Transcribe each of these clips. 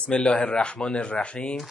بسم الله الرحمن الرحیم.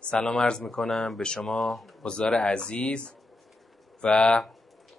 سلام عرض می‌کنم به شما حضار عزیز و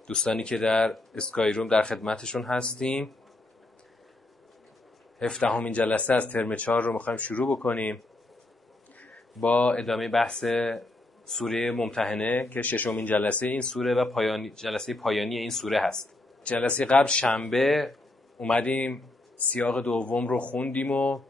دوستانی که در اسکای روم در خدمتشون هستیم. هفدهمین جلسه از ترم چهار رو می‌خوایم شروع بکنیم. با ادامه بحث سوره ممتحنه که ششمین جلسه این سوره و پایانی جلسه پایانی این سوره هست. جلسه قبل شنبه اومدیم سیاق دوم رو خوندیم و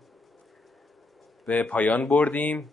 به پایان بردیم.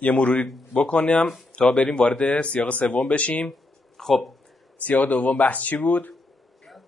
یه مروری بکنم تا بریم وارد سیاق سوم بشیم. خب سیاق دوم بحث چی بود؟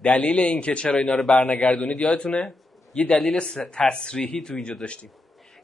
دلیل اینکه چرا اینا رو برنگردونید یادتونه؟ یه دلیل تصریحی تو اینجا داشتیم.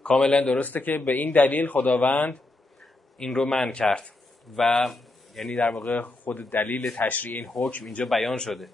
کاملا درسته که به این دلیل خداوند این رو من کرد و یعنی در واقع خود دلیل تشریع این حکم اینجا بیان شده.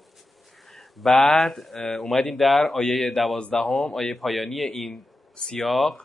بعد اومدیم در آیه دوازدهم آیه پایانی این سیاق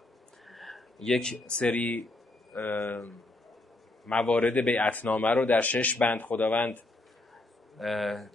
یک سری موارد بیعتنامه رو در شش بند خداوند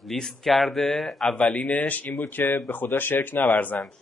لیست کرده. اولینش این بود که به خدا شرک نورزند.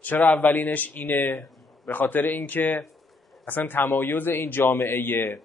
چرا اولینش اینه؟ به خاطر اینکه اصلا تمایز این جامعه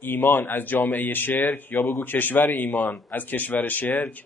ایمان از جامعه شرک یا بگو کشور ایمان از کشور شرک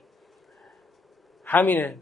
همینه.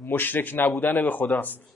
مشرک نبودن به خداست.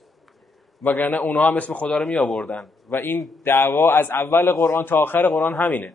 وگرنه اونها هم اسم خدا رو می آوردن و این دعوا از اول قرآن تا آخر قرآن همینه.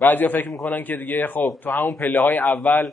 بعضیا فکر می‌کنن که دیگه خب تو همون پله های اول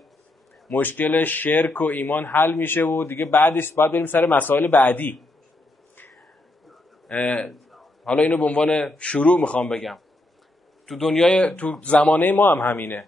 مشکل شرک و ایمان حل میشه و دیگه بعدش باید بریم سر مسائل بعدی. حالا اینو به عنوان شروع می‌خوام بگم. تو دنیای تو زمانه ما هم همینه.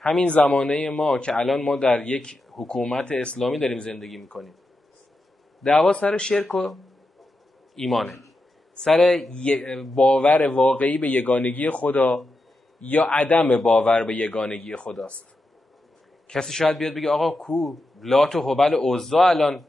همین زمانه ما که الان ما در یک حکومت اسلامی داریم زندگی می‌کنیم. دعوا سر شرک و ایمانه. سر باور واقعی به یگانگی خدا یا عدم باور به یگانگی خداست. کسی شاید بیاد بگه آقا کو لات و حبل عزا الان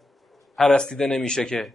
پرستیده نمیشه که.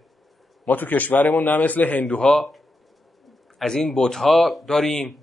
ما تو کشورمون نه مثل هندوها از این بتها داریم.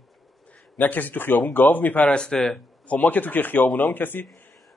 نه کسی تو خیابون گاو میپرسته. خب ما که تو که خیابونام کسی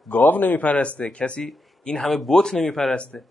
گاو نمیپرسته. کسی این همه بت نمیپرسته.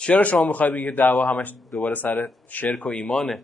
چرا شما می‌خواید بگید دعوا همش دوباره سر شرک و ایمانه؟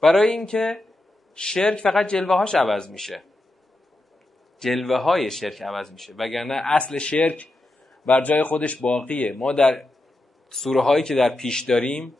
برای اینکه شرک فقط جلوه هاش عوض میشه. جلوه های شرک عوض میشه. وگرنه اصل شرک بر جای خودش باقیه. ما در سوره هایی که در پیش داریم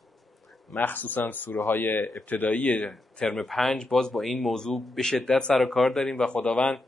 مخصوصا سوره های ابتدایی ترم پنج باز با این موضوع به شدت سر و کار داریم و خداوند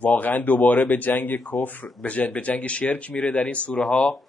واقعا دوباره به جنگ کفر به جنگ شرک میره در این سوره ها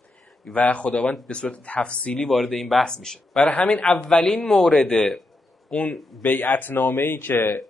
و خداوند به صورت تفصیلی وارد این بحث میشه. برای همین اولین مورد اون بیعتنامه ای که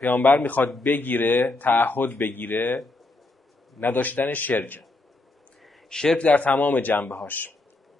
پیامبر می‌خواد بگیره تعهد بگیره نداشتن شرک. شرک در تمام جنبه هاش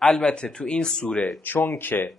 البته تو این سوره چون که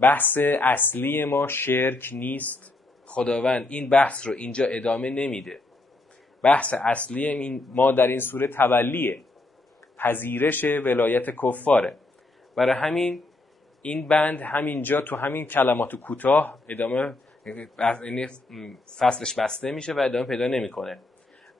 بحث اصلی ما شرک نیست خداوند این بحث رو اینجا ادامه نمیده. بحث اصلی ما در این سوره تولیه. پذیرش ولایت کفاره. برای همین این بند همینجا تو همین کلمات کوتاه ادامه یعنی فصلش بسته میشه و ادامه پیدا نمی‌کنه.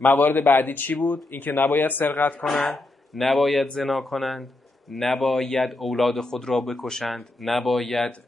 موارد بعدی چی بود؟ اینکه نباید سرقت کنند نباید زنا کنند نباید اولاد خود را بکشند نباید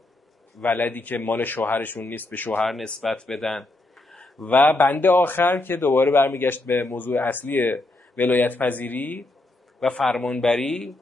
ولدی که مال شوهرشون نیست به شوهر نسبت بدن. و بنده آخر که دوباره برمیگشت به موضوع اصلی ولایت پذیری و فرمانبری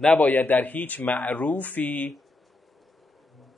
نباید در هیچ معروفی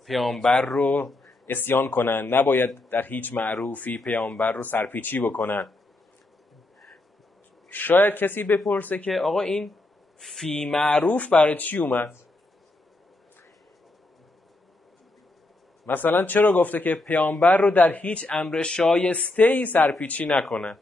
پیامبر رو اسیان کنن نباید در هیچ معروفی پیامبر رو سرپیچی بکنن. شاید کسی بپرسه که آقا این فی معروف برای چی اومد؟ مثلا چرا گفته که پیامبر رو در هیچ امر شایسته ای سرپیچی نکنه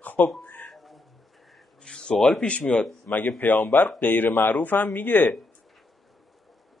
خب سوال پیش میاد. مگه پیامبر غیر معروف هم میگه؟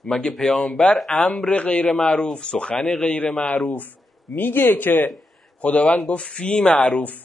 مگه پیامبر امر غیر معروف سخن غیر معروف میگه که خداوند گفت فی معروف؟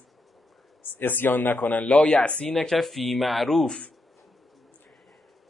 اسیان نکنن. لا یعصینک فی معروف.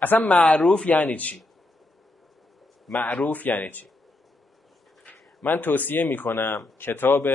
اصلا معروف یعنی چی؟ معروف یعنی چی؟ من توصیه می‌کنم کتاب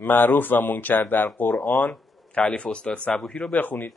معروف و منکر در قرآن تعلیف استاد صبوحی رو بخونید.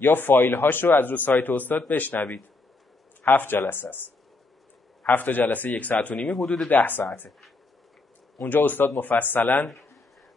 یا فایل هاش رو از رو سایت استاد بشنوید. هفت جلسه است. هفت جلسه یک ساعت و نیمی حدود ده ساعته. اونجا استاد مفصلا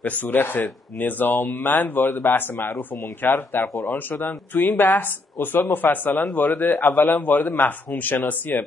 به صورت نظاممند وارد بحث معروف و منکر در قرآن شدن. تو این بحث استاد مفصلا وارد اولا وارد مفهوم شناسی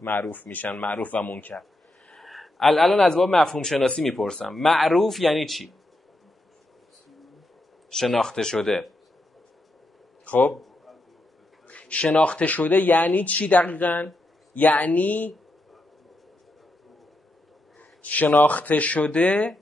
معروف میشن معروف و منکر. الان از باب مفهوم شناسی می‌پرسم. معروف یعنی چی؟ شناخته شده. خب. شناخته شده یعنی چی دقیقا؟ یعنی شناخته شده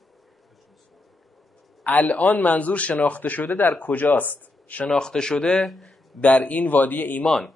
الان منظور شناخته شده در کجاست؟ شناخته شده در این وادی ایمان.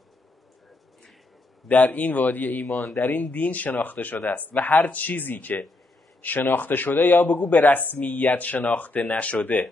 در این وادی ایمان در این دین شناخته شده است و هر چیزی که شناخته شده یا بگو به رسمیت شناخته نشده.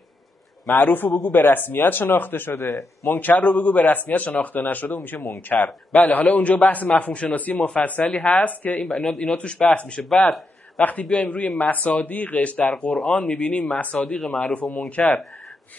معروف رو بگو به رسمیت شناخته شده. منکر رو بگو به رسمیت شناخته نشده اون میشه منکر. بله حالا اونجا بحث مفهوم شناسی مفصلی هست که اینا توش بحث میشه. بعد وقتی بیایم روی مصادیقش در قرآن می‌بینیم مصادیق معروف و منکر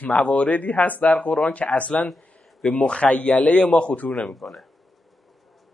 مواردی هست در قرآن که اصلا به مخیله ما خطور نمی‌کنه.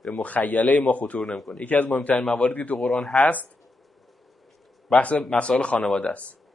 به مخیله ما خطور نمی‌کنه. یکی از مهمترین مواردی تو قرآن هست بحث مسائل خانواده است.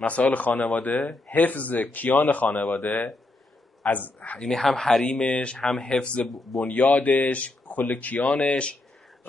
مسائل خانواده حفظ کیان خانواده از یعنی هم حریمش هم حفظ بنیادش کل کیانش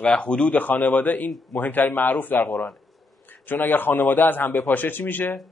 و حدود خانواده این مهمترین معروف در قرآنه چون اگر خانواده از هم بپاشه چی میشه؟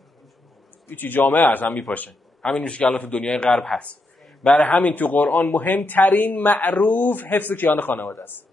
هیچی جامعه از هم میپاشه. همین میشه که الان تو دنیای غرب هست. برای همین تو قرآن مهمترین معروف حفظ کیان خانواده است.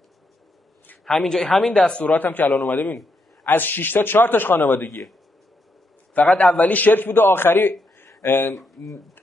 همین همین دستورات هم که الان اومده ببین. از 6 تا 4 تاش خانوادگیه. فقط اولی شرک بود و آخری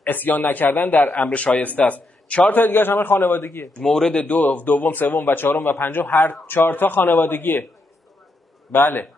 اسیان نکردن در امر شایسته است. چهار تا دیگه همه خانوادگیه. مورد دو دوم سوم و چهارم و پنجم هر چهار تا خانوادگیه. بله.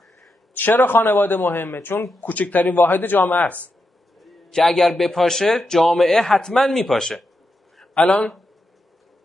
چرا خانواده مهمه؟ چون کوچکترین واحد جامعه است که اگر بپاشه جامعه حتما میپاشه. الان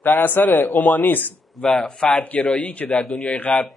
در اثر اومانیسم و فردگرایی که در دنیای غرب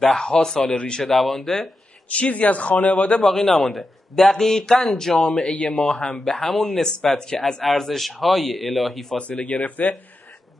ده ها سال ریشه دوانده چیزی از خانواده باقی نمونده. دقیقا جامعه ما هم به همون نسبت که از ارزش های الهی فاصله گرفته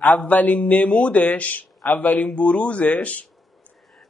اولین نمودش اولین بروزش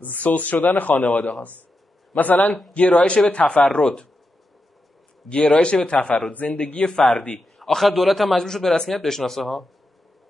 سوس شدن خانواده هاست. مثلا گرایش به تفرد. گرایش به تفرد زندگی فردی. آخر دولت هم مجبور شد به رسمیت بشناسه ها.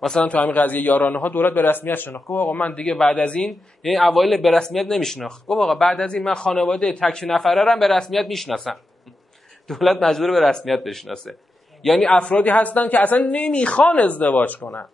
مثلا تو همین قضیه یارانه ها دولت به رسمیت شناخت. گفت آقا من دیگه بعد از این یعنی اوایل به رسمیت نمیشناخت. گفت آقا بعد از این من خانواده تک نفره رو به رسمیت می‌شناسم. دولت مجبور به رسمیت بشناسه. یعنی افرادی هستن که اصلا نمی‌خوان ازدواج کنن.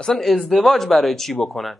اصلا ازدواج برای چی بکنن؟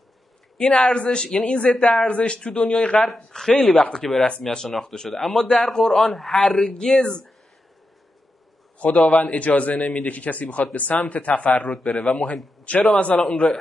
این ارزش یعنی این ضد ارزش تو دنیای غرب خیلی وقتی که به رسمیت شناخته شده. اما در قرآن هرگز خداوند اجازه نمیده که کسی بخواد به سمت تفرد بره و مهم چرا مثلا اون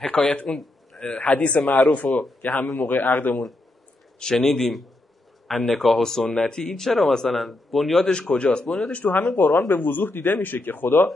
حکایت اون حدیث معروف رو که همه موقع عقدمون شنیدیم ان نکاح و سنتی این چرا مثلا؟ بنیادش کجاست؟ بنیادش تو همین قرآن به وضوح دیده میشه که خدا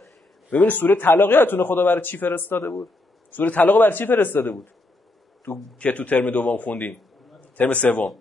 ببینید سوره طلاق خدا برای چی فرستاده بود؟ سوره طلاق برای چی فرستاده بود؟ تو که تو ترم دوم خوندیم. ترم سوم.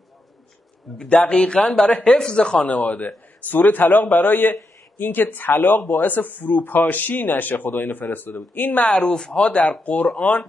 دقیقا برای حفظ خانواده. سوره طلاق برای اینکه طلاق باعث فروپاشی نشه خدا اینو فرستاده بود. این معروف ها در قرآن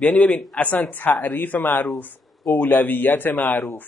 یعنی ببین اصلا تعریف معروف اولویت معروف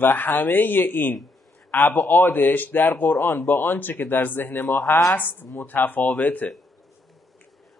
و همه این ابعادش در قرآن با آنچه که در ذهن ما هست متفاوته.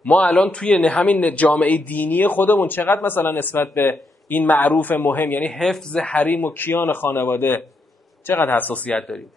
ما الان توی همین جامعه دینی خودمون چقدر مثلا نسبت به این معروف مهم یعنی حفظ حریم و کیان خانواده چقدر حساسیت داریم؟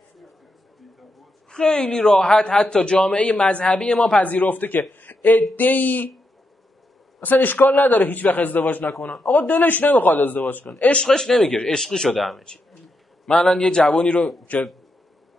خیلی راحت حتی جامعه مذهبی ما پذیرفته که ادهی اصلا اشکال نداره هیچ وقت ازدواج نکنن. آقا دلش نمی‌خواد ازدواج کنه. عشقش نمی‌گیره. عشقی شده همه چی. من الان یه جوانی رو که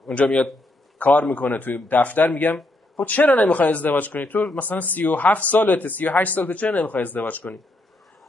اونجا میاد کار می‌کنه توی دفتر میگم خب چرا نمی‌خوای ازدواج کنی؟ تو مثلا 37 سالته 38 سالته چرا نمی‌خوای ازدواج کنی؟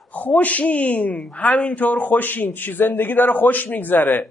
خوشیم. همینطور خوشیم. چی زندگی داره خوش میگذره.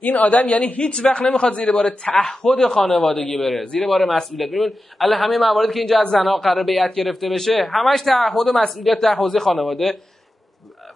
این آدم یعنی هیچ وقت نمی‌خواد زیر بار تعهد خانوادگی بره زیر بار مسئولیت. ببین الان همه مواردی که اینجا از زنا قرار بیعت گرفته بشه همش تعهد و مسئولیت در حوزه خانواده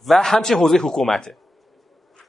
و همچه حوزه حکومته.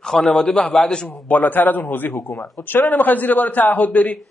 خانواده بعدش بالاتر از اون حوزه حکومت. خب چرا نمی‌خواد زیر بار تعهد بری؟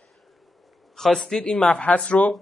خواستید این مبحث رو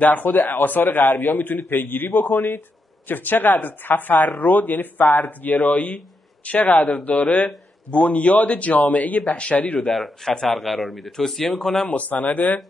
در خود آثار غربی ها می‌تونید پیگیری بکنید که چقدر تفرد یعنی فردگرایی چقدر داره بنیاد جامعه بشری رو در خطر قرار میده. توصیه می‌کنم مستند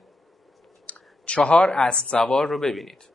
چهار اسب سوار رو ببینید.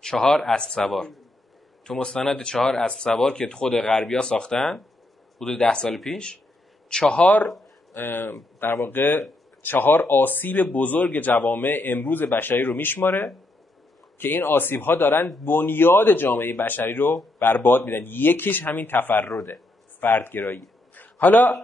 چهار اسب سوار. تو مستند چهار اسب سوار که خود غربیا ساختن حدود ده سال پیش چهار در واقع چهار آسیب بزرگ جوامع امروز بشری رو میشماره که این آسیب ها دارن بنیاد جامعه بشری رو برباد میدن. یکیش همین تفرده فردگرایی. حالا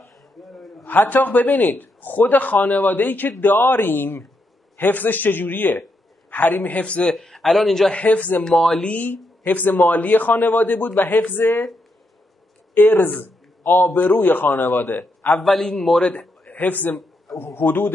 حتی ببینید خود خانواده ای که داریم حفظش چجوریه؟ حریم حفظ الان اینجا حفظ مالی حفظ مالی خانواده بود و حفظ ارز آبروی خانواده. اولین مورد حفظ حدود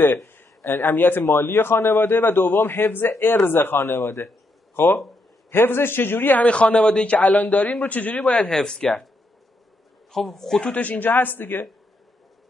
امنیت مالی خانواده و دوم حفظ ارز خانواده. خب؟ حفظش چجوری همین خانواده ای که الان داریم رو چجوری باید حفظ کرد؟ خب خطوطش اینجا هست دیگه.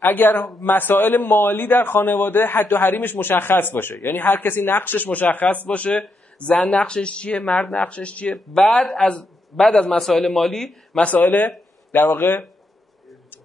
اگر مسائل مالی در خانواده حد و حریمش مشخص باشه یعنی هر کسی نقشش مشخص باشه زن نقشش چیه مرد نقشش چیه بعد از بعد از مسائل مالی مسائل در واقع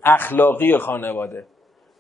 اخلاقی خانواده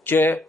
که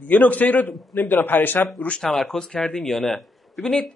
یه نکته ای رو نمی‌دونم پریشب روش تمرکز کردیم یا نه. ببینید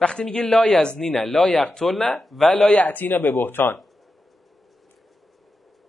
وقتی میگه لا یزنینه لا یقتلن و لا یعتینا به بهتان.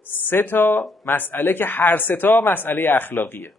سه تا مسئله که هر سه تا مسئله اخلاقیه.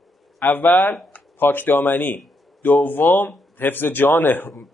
اول پاکدامنی دوم حفظ جان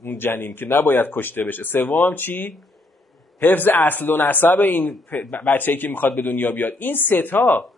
اون جنین که نباید کشته بشه. سوم چی؟ حفظ اصل و نسب این بچه‌ای که می‌خواد به دنیا بیاد. این سه تا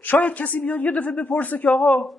شاید کسی بیاد یه دفعه بپرسه که آقا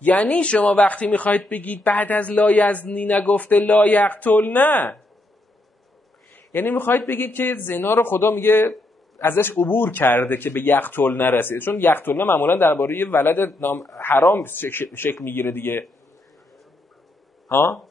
یعنی شما وقتی می‌خواید بگید بعد از لایزنی نگفته لایقتل نه. یعنی می‌خواید بگید که زنا رو خدا میگه ازش عبور کرده که به یقتل نرسید. چون یقتل معمولا درباره ولد نام حرام شکل می‌گیره دیگه. ها؟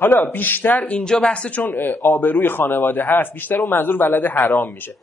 حالا بیشتر اینجا بحث چون آبروی خانواده هست بیشتر اون منظور ولد حرام میشه.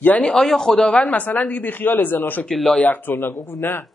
یعنی آیا خداوند مثلا دیگه بی خیال زنا شد که لا یقتل نگفت نه.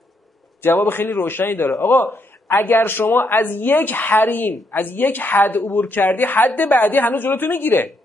جواب خیلی روشنی داره. آقا اگر شما از یک حریم از یک حد عبور کردی حد بعدی هنوز جلوتو می‌گیره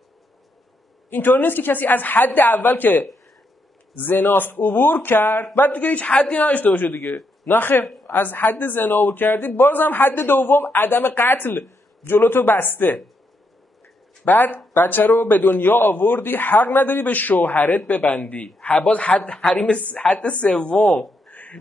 اینطور نیست که کسی از حد اول که زناست عبور کرد بعد دیگه هیچ حدی نداشته باشه دیگه. نخیر از حد زنا عبور کردی بازم حد دوم عدم قتل جلوتو بسته. بعد بچه رو به دنیا آوردی حق نداری به شوهرت ببندی. باز حد حریم حد سوم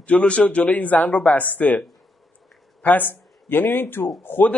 جلوشو جلو این زن رو بسته. پس یعنی این تو خود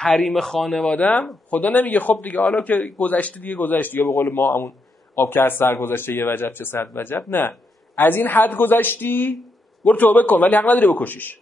حریم خانوادم خدا نمیگه. خب دیگه حالا که گذشته دیگه گذشته. یا به قول ما همون آب که از سر گذشته یه وجب چه صد وجب؟ نه. از این حد گذشتی برو توبه کن ولی حق نداری بکشیش.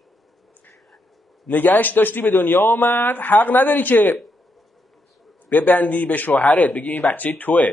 نگهش داشتی به دنیا آمد. حق نداری که ببندی به شوهرت بگی این بچه توه.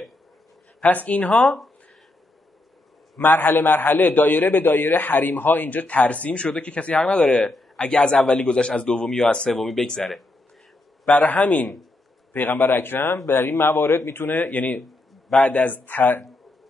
پس اینها مرحله مرحله دایره به دایره حریم ها اینجا ترسیم شده که کسی حق نداره اگه از اولی گذشت از دومی یا از سومی بگذره. برای همین پیغمبر اکرم در این موارد می‌تونه یعنی بعد از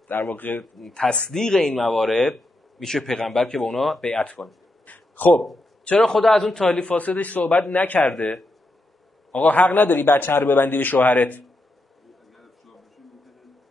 در واقع تصدیق این موارد میشه پیغمبر که به اونا بیعت کنه. خب چرا خدا از اون تالی فاسدش صحبت نکرده؟ آقا حق نداری بچه رو ببندی به شوهرت.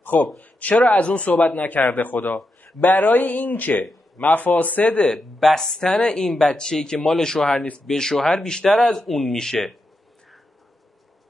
خب چرا از اون صحبت نکرده خدا؟ برای اینکه مفاسد بستن این بچه‌ای که مال شوهر نیست به شوهر بیشتر از اون میشه.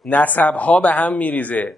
نسب ها به هم میریزه.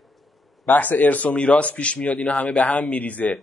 بحث ارث و میراث پیش میاد اینا همه به هم میریزه.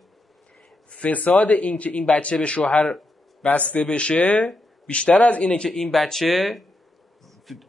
فساد این که این بچه به شوهر بسته بشه بیشتر از اینه که این بچه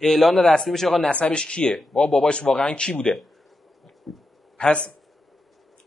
اعلان رسمی میشه آقا نسبش کیه؟ با باباش واقعا کی بوده؟ پس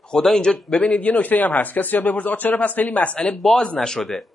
خدا اینجا ببینید یه نکته هم هست. کسی بپرسه چرا پس خیلی مسئله باز نشده؟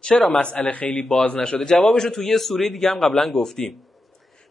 چرا مسئله خیلی باز نشده؟ جوابش رو تو یه سوره دیگه هم قبلا گفتیم.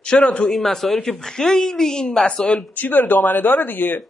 چرا تو این مسائل که خیلی این مسائل چی داره؟ دامنه داره دیگه.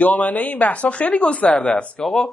دامنه این بحثا خیلی گسترده است که آقا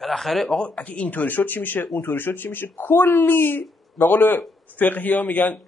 بالاخره آقا اگه اینطوری شد چی میشه؟ اونطوری شد چی میشه؟ کلی به قول فقهی ها میگن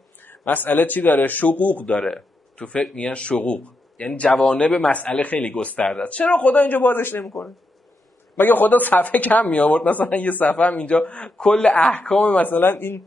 مسئله چی داره؟ شقوق داره. تو فقه میگن شقوق. یعنی جوانب مسئله خیلی گسترده است. چرا خدا اینجا بازش نمی‌کنه؟ مگه خدا صفحه کم می آورد مثلا یه صفحه هم اینجا کل احکام مثلا این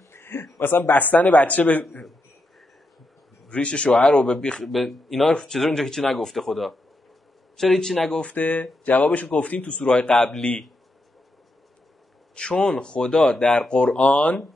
مثلا بستن بچه به ریش شوهر رو به, به اینا چطور اینجا هیچی نگفته خدا. چرا هیچی نگفته؟ جوابشو گفتیم تو سوره قبلی. چون خدا در قرآن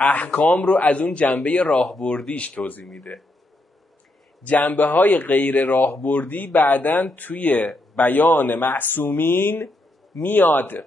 احکام رو از اون جنبه راهبردیش توضیح میده. جنبه های غیر راهبردی بعدا توی بیان معصومین میاد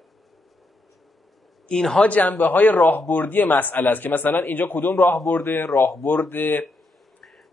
اینها جنبه های راهبردی مسئله است که مثلا اینجا کدوم راهبرده راهبرد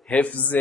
حفظ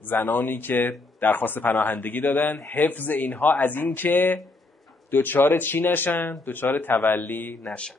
زنانی که درخواست پناهندگی دادن حفظ اینها از اینکه دوچار چی نشن؟ دوچار تولی نشن.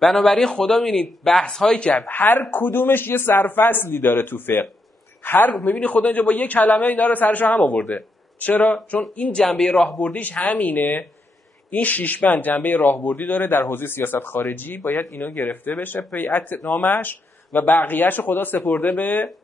بنابراین خدا می‌بینید بحث هایی که هر کدومش یه سرفصلی داره تو فقه. هر می‌بینی خدا اینجا با یه کلمه اینا رو سرش هم آورده. چرا؟ چون این جنبه راهبردیش همینه. این شیش بند جنبه راهبردی داره در حوزه سیاست خارجی باید اینا گرفته بشه پیعت نامش و بقیهش خدا سپرده به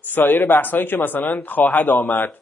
سایر بحث هایی که مثلا خواهد آمد.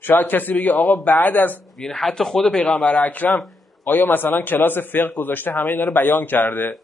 شاید کسی بگه آقا بعد از یعنی حتی خود پیغمبر اکرم آیا مثلا کلاس فقه گذاشته همه اینا رو بیان کرده؟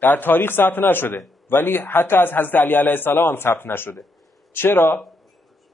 در تاریخ ثبت نشده ولی حتی از حضرت علی علیه السلام هم ثبت نشده. چرا؟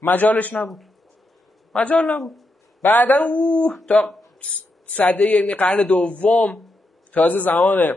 مجالش نبود. مجال نبود. بعدا او تا صده یعنی قرن دوم تازه زمان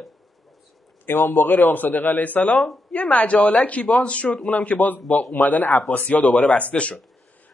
امام باقر امام صادق علیه السلام یه مجالکی باز شد اونم که باز با اومدن عباسی ها دوباره بسته شد.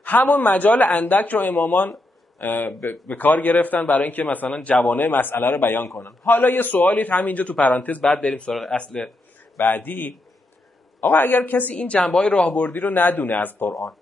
همون مجال اندک رو امامان به کار گرفتن برای اینکه مثلا جوانه مسئله رو بیان کنن. حالا یه سوالی همینجا تو پرانتز بعد بریم سراغ اصل بعدی. آقا اگر کسی این جنبه های راهبردی رو ندونه از قرآن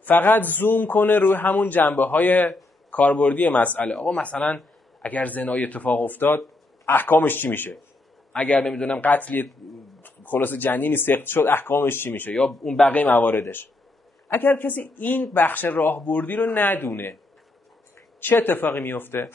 فقط زوم کنه روی همون جنبه های کاربردی مسئله. آقا مثلا اگر زنای اتفاق افتاد احکامش چی میشه؟ اگر نمی‌دونم قتل خلاص جنینی سخت شد احکامش چی میشه؟ یا اون بقیه مواردش؟ اگر کسی این بخش راهبردی رو ندونه چه اتفاقی میفته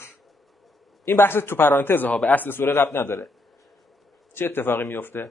این بحث تو پرانتز ها به اصل سوره رب نداره. چه اتفاقی میفته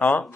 ها؟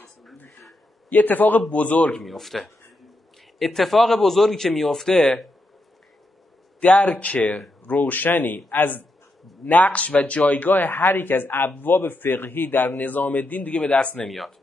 یه اتفاق بزرگ میفته اتفاق بزرگی که میفته درک روشنی از نقش و جایگاه هر یک از ابواب فقهی در نظام دین دیگه به دست نمیاد.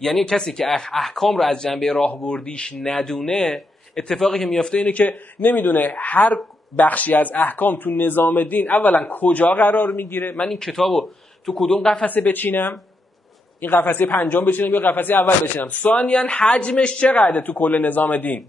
یعنی کسی که احکام رو از جنبه راهبردیش ندونه اتفاقی که میفته اینه که نمی‌دونه هر بخشی از احکام تو نظام دین اولا کجا قرار می‌گیره؟ من این کتابو تو کدوم قفسه بچینم؟ این قفسه پنجم بچینم یا قفسه اول بچینم؟ ثانیا حجمش چقدره تو کل نظام دین؟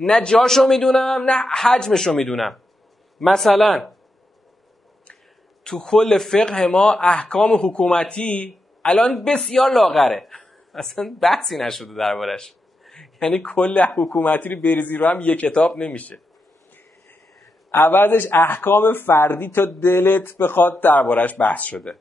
نه جاشو می‌دونم نه حجمشو می‌دونم. مثلا تو کل فقه ما احکام حکومتی الان بسیار لاغره. اصلا بحثی نشده دربارش. یعنی کل حکومتی رو بریزی رو هم یه کتاب نمیشه. عوضش احکام فردی تا دلت بخواد دربارش بحث شده.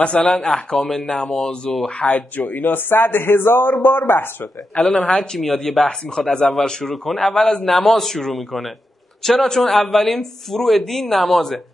مثلا احکام نماز و حج و اینا صد هزار بار بحث شده. الان هم هر کی میاد یه بحثی می‌خواد از اول شروع کنه اول از نماز شروع می‌کنه. چرا؟ چون اولین فروع دین نمازه.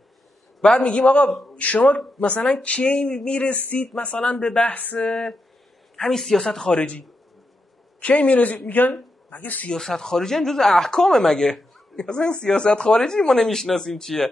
بعد میگیم آقا شما مثلا کی می‌رسید مثلا به بحث همین سیاست خارجی؟ کی می‌رسید؟ میگن مگه سیاست خارجی هم جز احکامه مگه؟ مثلا سیاست خارجی ما نمی‌شناسیم چیه.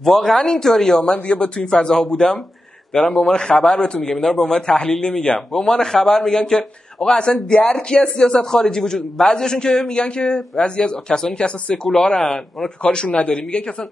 واقعا اینطوریه. من دیگه با تو این فضاها بودم. دارم به عنوان خبر بهتون میگم اینا رو به عنوان تحلیل نمیگم. به عنوان خبر میگم که آقا اصلا درکی از سیاست خارجی وجود بعضیشون که میگن که بعضی از کسانی که اصلا سکولارن اونا که کارشون نداریم میگن که اصلا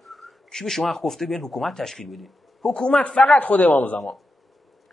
کی به شما گفته بیان حکومت تشکیل بدین؟ حکومت فقط خود امام زمان.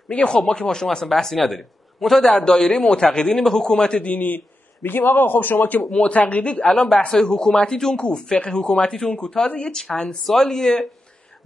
میگیم خب ما که با شما اصلا بحثی نداریم. منتها در دایره معتقدین به حکومت دینی. میگیم آقا خب شما که معتقدید الان بحث حکومتیتون کو فقه حکومتیتون کو. تازه یه چند سالیه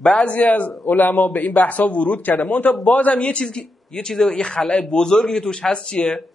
بعضی از علما به این بحث ها ورود کردن. منتها بازم یه چیزی یه چیز یه خلای بزرگی که توش هست چیه؟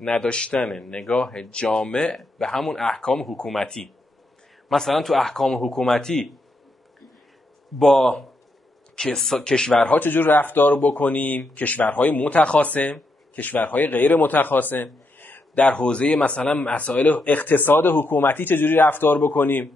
نداشتن نگاه جامع به همون احکام حکومتی. مثلا تو احکام حکومتی با کشورها چجور رفتار بکنیم؟ کشورهای متخاصم کشورهای غیر متخاصم. در حوزه مثلا مسائل اقتصاد حکومتی چجوری رفتار بکنیم؟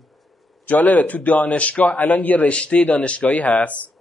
جالبه تو دانشگاه الان یه رشته دانشگاهی هست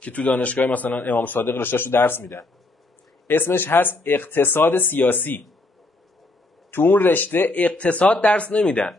که تو دانشگاه مثلا امام صادق رشتهش رو درس میدن. اسمش هست اقتصاد سیاسی. تو اون رشته اقتصاد درس نمیدن.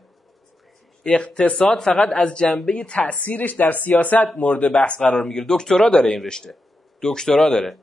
اقتصاد فقط از جنبه تاثیرش در سیاست مورد بحث قرار می‌گیره. دکترا داره این رشته. دکترا داره.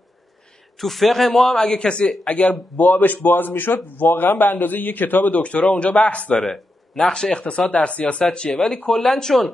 تو فقه ما هم اگه کسی اگر بابش باز می‌شد واقعا به اندازه یه کتاب دکترا اونجا بحث داره. نقش اقتصاد در سیاست چیه؟ ولی کلا چون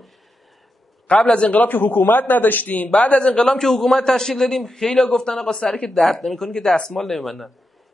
قبل از انقلاب که حکومت نداشتیم بعد از انقلاب که حکومت تشکیل دادیم خیلی گفتن آقا سر که درد نمی‌کنه که دستمال نمیبندن.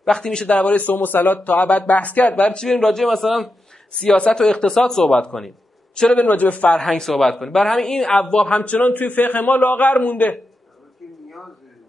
وقتی میشه درباره صوم و سلات تا ابد بحث کرد برای چی بریم راجع مثلا سیاست و اقتصاد صحبت کنیم؟ چرا بریم راجع به فرهنگ صحبت کنیم؟ برای همین این ابواب همچنان توی فقه ما لاغر مونده.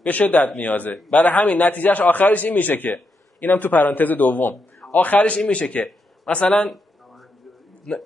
به شدت نیازه. برای همین نتیجهش آخرش این میشه که اینم تو پرانتز دوم آخرش این میشه که مثلا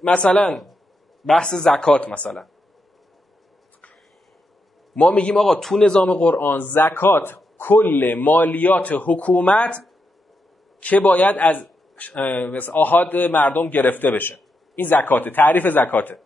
مثلا بحث زکات مثلا. ما میگیم آقا تو نظام قرآن زکات کل مالیات حکومت که باید از آهاد مردم گرفته بشه. این زکاته تعریف زکاته.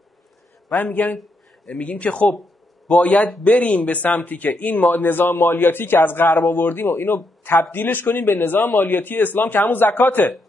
و میگن میگیم که خب باید بریم به سمتی که این نظام مالیاتی که از غرب آوردیم و اینو تبدیلش کنیم به نظام مالیاتی اسلام که همون زکاته.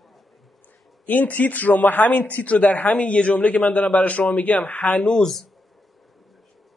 این تیتر رو ما همین تیتر رو در همین یه جمله که من دارم برای شما میگم هنوز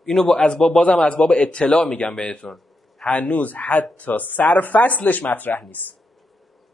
اینو با از بازم از باب اطلاع میگم بهتون. هنوز حتی سرفصلش مطرح نیست.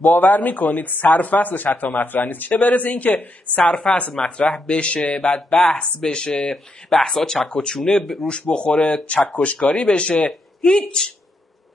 باور می‌کنید سرفصلش حتی مطرح نیست. چه برسه اینکه سرفصل مطرح بشه بعد بحث بشه بحث ها چک و چونه روش بخوره چکشکاری بشه. هیچ.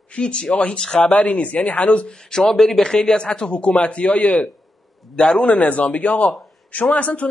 هیچ. آقا هیچ خبری نیست. یعنی هنوز شما بری به خیلی از حتی حکومتی های درون نظام بگی آقا شما اصلا تو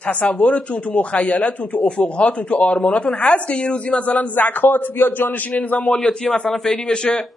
تصورتون تو مخیلتون تو افقهاتون تو آرماناتون هست که یه روزی مثلا زکات بیاد جانشین نظام مالیاتی مثلا فعلی بشه؟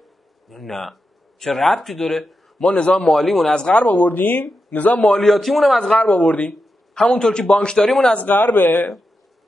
نه. چه ربطی داره؟ ما نظام مالیمون از غرب آوردیم نظام مالیاتیمون هم از غرب آوردیم. همونطور که بانکداریمون از غربه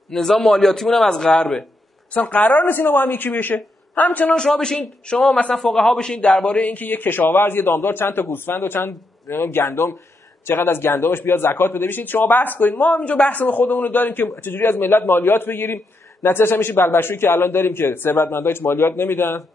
نظام مالیاتیمون هم از غربه. مثلا قرار نیست اینا با هم یکی بشه. همچنان شما بشین شما مثلا فقها بشین درباره اینکه یه کشاورز یه دامدار چند تا گوسفند و چند گندم چقدر از گندمش بیاد زکات بده. بشید شما بحث کنید. ما اینجا بحثمون خودمون رو داریم که چجوری از ملت مالیات بگیریم. نتیجه میشه بلبشویی که الان داریم که ثروتمندا هیچ مالیات نمیدن.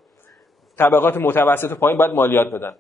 طبقات متوسط پایین باید مالیات بدن.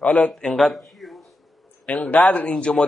حالا اینقدر اینقدر اینجا ما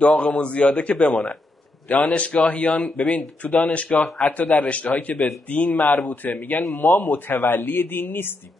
داغمون زیاده که بماند. دانشگاهیان ببین تو دانشگاه حتی در رشته هایی که به دین مربوطه میگن ما متولی دین نیستیم.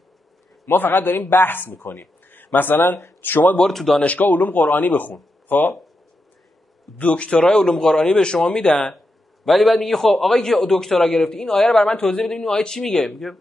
ما فقط داریم بحث می‌کنیم. مثلا شما برو تو دانشگاه علوم قرآنی بخون. خب؟ دکترای علوم قرآنی به شما میدن ولی بعد میگی خب آقای که دکترا گرفتی این آیه رو بر من توضیح بده این آیه چی میگه؟ میگه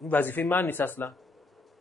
این وظیفه من نیست اصلا.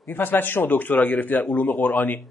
این پس بچه شما دکترا گرفتی در علوم قرآنی؟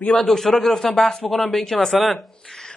میگه من دکترا گرفتم بحث بکنم به اینکه مثلا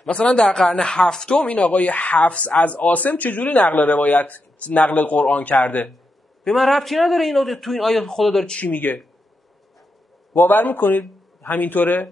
مثلا در قرن هفتم این آقای حفظ از آسم چجوری نقل روایت نقل قرآن کرده؟ به من ربطی نداره این تو این آیه خدا داره چی میگه؟ باور می‌کنید همینطوره؟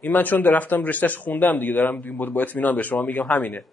این من چون رفتم رشتهش خوندم دیگه دارم با اطمینان به شما میگم همینه.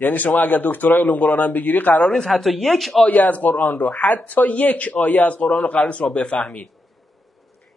یعنی شما اگر دکترای علوم قرآن هم بگیری قرار نیست حتی یک آیه از قرآن رو حتی یک آیه از قرآن رو قرار نیست شما بفهمید.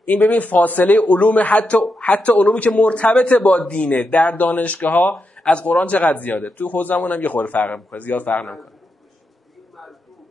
این ببین فاصله علوم حتی حتی علومی که مرتبط با دینه در دانشگاه ها از قرآن چقدر زیاده؟ تو حوزمون هم یه خورده فرق می‌کنه زیاد فرق نمی‌کنه.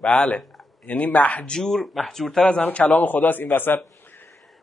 بله. یعنی محجور محجورتر از همه کلام خداست. این وسط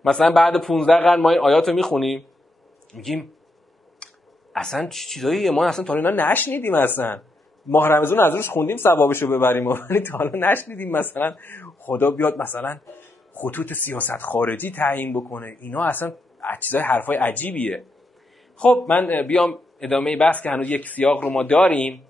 مثلا بعد 15 قرن ما این آیات رو می‌خونیم میگیم اصلا چیزایی ما اصلا تا اینا نشنیدیم اصلا. ماه رمضان از روش خوندیم ثوابشو ببریم ولی تا حالا نشنیدیم مثلا. خدا بیاد مثلا خطوط سیاست خارجی تعیین بکنه. اینا اصلا چیزای حرفای عجیبیه. خب من بیام ادامه بحث که هنوز یک سیاق رو ما داریم.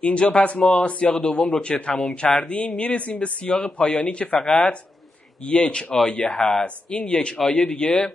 اینجا پس ما سیاق دوم رو که تموم کردیم می‌رسیم به سیاق پایانی که فقط یک آیه هست. این یک آیه دیگه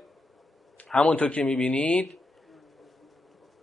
همونطور که می‌بینید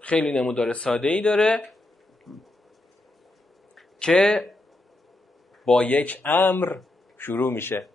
خیلی نمودار ساده ای داره که با یک امر شروع میشه.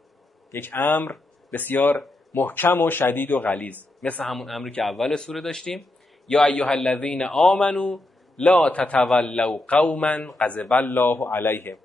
یک امر بسیار محکم و شدید و غلیظ. مثل همون امری که اول سوره داشتیم. یا ایها الذین آمنو لا تتولوا قوما غضب الله علیهم.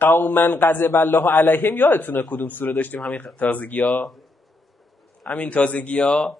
قوما غضب الله علیهم. یادتونه کدوم سوره داشتیم؟ همین تازگی ها همین تازگی ها؟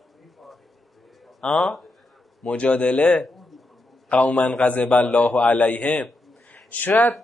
مجادله. قوما غضب الله علیهم. شاید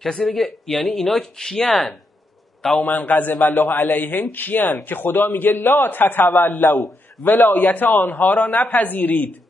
کسی بگه یعنی اینا کیان؟ قوما غضب الله علیهم کیان؟ که خدا میگه لا تتولوا ولایت آنها را نپذیرید.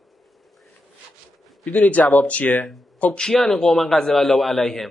می‌دونید جواب چیه؟ خب کیان قوما غضب الله علیهم؟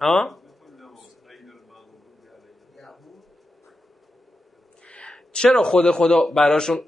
ها؟ چرا خود خدا براشون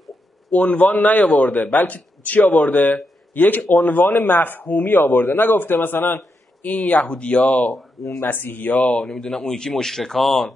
عنوان نیاورده؟ بلکه چی آورده؟ یک عنوان مفهومی آورده. نگفته مثلا این یهودیا اون مسیحیا نمی‌دونم اون یکی مشرکان.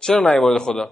چرا نیاورده خدا؟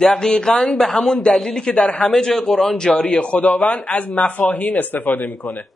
دقیقا به همون دلیلی که در همه جای قرآن جاریه. خداوند از مفاهیم استفاده می‌کنه.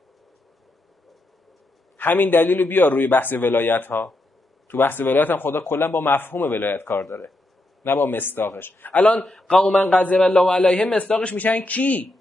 همین دلیل رو بیار روی بحث ولایت ها تو بحث ولایت هم خدا کلا با مفهوم ولایت کار داره نه با مستاقش الان قوما غضب الله علیهم مستاقش میشن کی؟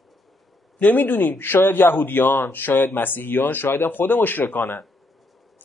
نمی‌دونیم. شاید یهودیان شاید مسیحیان شاید هم خود مشرکانن.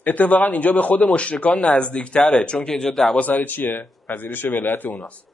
اتفاقا اینجا به خود مشرکان نزدیکتره چون که اینجا دعوا سر چیه؟ پذیرش ولایت اوناست.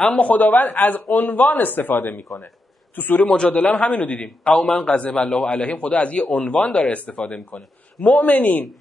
اما خداوند از عنوان استفاده می‌کنه. تو سوره مجادله هم همین رو دیدیم. قوما غضب الله علیهم خدا از یه عنوان داره استفاده می‌کنه. مؤمنین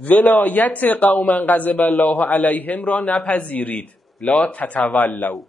ولایت قوما غضب الله علیهم را نپذیرید. لا تتولوا.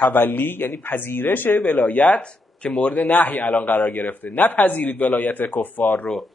تولی یعنی پذیرش ولایت که مورد نهی الان قرار گرفته. نپذیرید ولایت کفار رو.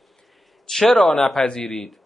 چرا نپذیرید؟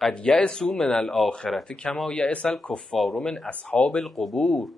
قد یعسو من الاخرت کما یعس الکفار من اصحاب القبور.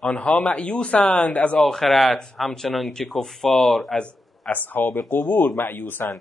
آنها معیوسند از آخرت همچنان که کفار از اصحاب قبور معیوسند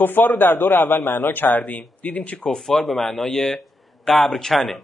کفار رو در دور اول معنا کردیم. دیدیم که کفار به معنای قبرکنه.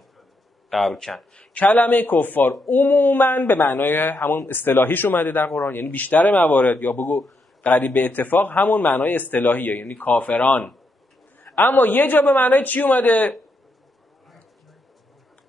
قبرکن. کلمه کفار عموما به معنای همون اصطلاحیش اومده در قرآن. یعنی بیشتر موارد یا بگو قریب به اتفاق همون معنای اصطلاحیه یعنی کافران. اما یه جا به معنای چی اومده؟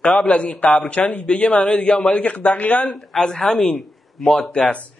قبل از این قبرکن به یه معنای دیگه اومده که دقیقا از همین ماده است.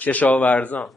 کشاورزان.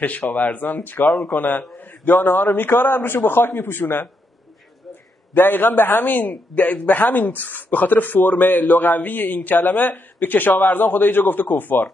کشاورزان چیکار می‌کنن؟ دانه ها رو میکارن روشو به خاک میپوشونن. دقیقا به همین به همین به خاطر فرم لغوی این کلمه به کشاورزان خدا اینجا گفته کفار.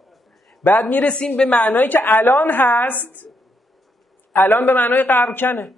بعد می‌رسیم به معنایی که الان هست. الان به معنای قبرکنه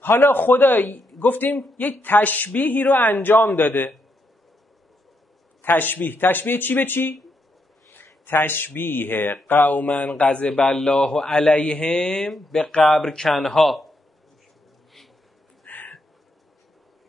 حالا خدا گفتیم یک تشبیهی رو انجام داده. تشبیه. تشبیه چی به چی؟ تشبیه قوما غضب الله علیهم به قبرکنها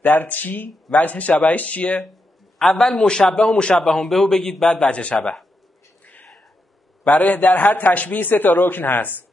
در چی؟ وجه شبهش چیه؟ اول مشبه و مشبه به بگید بعد وجه شبه. برای در هر تشبیه سه تا رکن هست.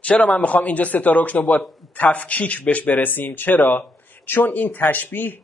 چرا من می‌خوام اینجا سه تا رکن رو با تفکیک بهش برسیم؟ چرا؟ چون این تشبیه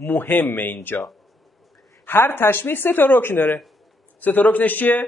مهمه اینجا. هر تشبیه سه تا رکن داره. سه تا رکنش چیه؟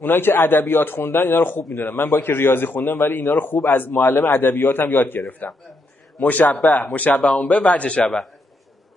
اونایی که ادبیات خوندن اینا رو خوب می‌دونن من با که ریاضی خوندم ولی اینا رو خوب از معلم ادبیات هم یاد گرفتم. مشبه مشبه اون به وجه شبه.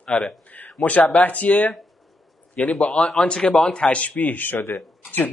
آره. مشبه چیه؟ یعنی با آنچه که با آن تشبیه شده.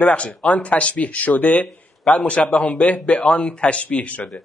ببخشید. آن تشبیه شده بعد مشبه هم به به آن تشبیه شده.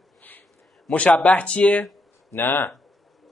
مشبه چیه؟ نه.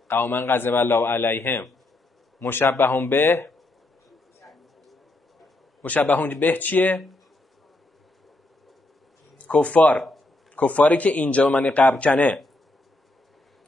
قوما غضب الله علیهم. مشبه هم به مشبه هم به چیه؟ کفار. کفاری که اینجا من قبل کنه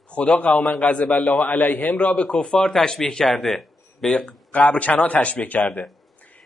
خدا قوما غضب الله علیهم را به کفار تشبیه کرده. به قبرکنا تشبیه کرده.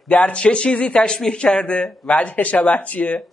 در چه چیزی تشبیه کرده؟ وجه شبه چیه؟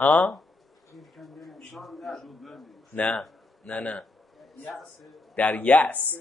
ها نه نه نه. در یس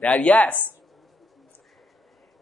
در یس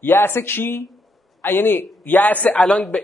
یس کی؟ یعنی یس الان ب...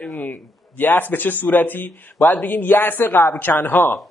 یس به چه صورتی؟ باید بگیم یس قبرکنها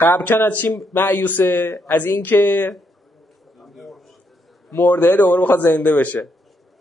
قبرکن از چی معیوسه از اینکه مرده دوباره بخواد زنده بشه.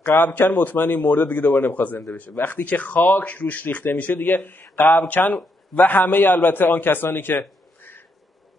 قبرکن مطمئن این مرده دیگه دوباره نمی‌خواد زنده بشه. وقتی که خاک روش ریخته میشه دیگه قبرکن و همه البته آن کسانی که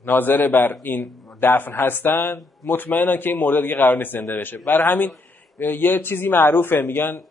ناظر بر این دفن هستن مطمئنن که این مرده دیگه قرار نیست زنده بشه. بر همین یه چیزی معروفه میگن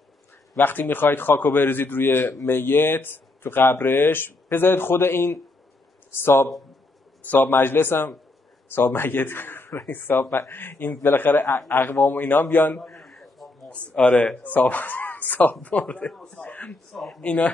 وقتی می‌خواید خاکو بریزید روی میت تو قبرش بذارید خود این ساب ساب مجلس هم ساب میت ساب این بالاخره اقوام اینا هم بیان. آره ساب ساب اینا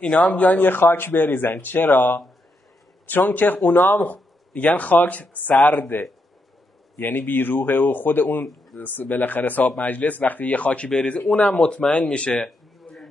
اینا هم بیان یه خاک بریزن. چرا؟ چون که اونا میگن خاک سرده. یعنی بیروحه و خود اون بالاخره صاحب مجلس وقتی یه خاکی بریزه اونم مطمئن میشه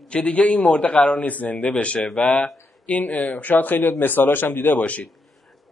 که دیگه این مرده قرار نیست زنده بشه و این شاید خیلی مثالاش هم دیده باشید.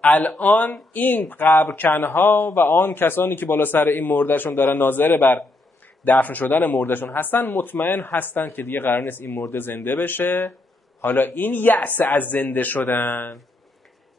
الان این قبرکنها و آن کسانی که بالا سر این مردشون دارن ناظر بر دفن شدن مردشون هستن مطمئن هستن که دیگه قرار نیست این مرده زنده بشه. حالا این یأس از زنده شدن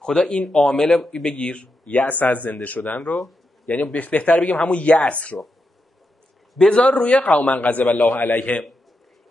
خدا این عامل بگیر یأس از زنده شدن رو یعنی بهتر بگیم همون یأس رو. بذار روی قوما غضب الله علیهم.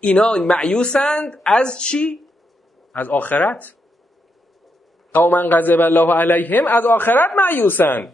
اینا معیوسند از چی؟ از آخرت. قوما غضب الله علیهم از آخرت معیوسند.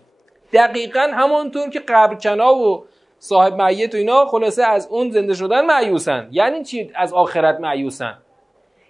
دقیقا همونطور که قبرکنا و صاحب میت و اینا خلاصه از اون زنده شدن معیوسن یعنی چی؟ از آخرت معیوسن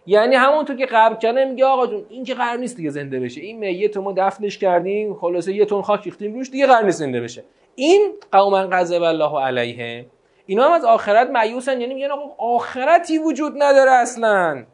یعنی همونطور که قبر کنه میگه آقا جون این که قرار نیست دیگه زنده بشه. این میت ما دفنش کردیم خلاصه یه تون خاک ریختیم روش دیگه قرار نیست زنده بشه. این قوما غضب الله علیه. اینا هم از آخرت معیوسن یعنی میگن آقا آخرتی وجود نداره اصلا.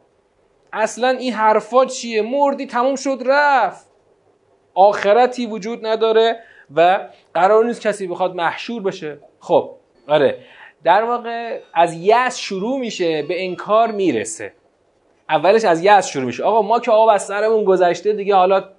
اصلا این حرفا چیه؟ مردی تموم شد رفت. آخرتی وجود نداره و قرار نیست کسی بخواد محشور بشه. خب آره. در واقع از یأس شروع میشه به انکار می‌رسه. اولش از یأس شروع میشه. آقا ما که آب از سرمون گذشته دیگه حالا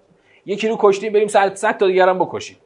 یکی رو کشتیم بریم صد صد تا دیگرم بکشیم.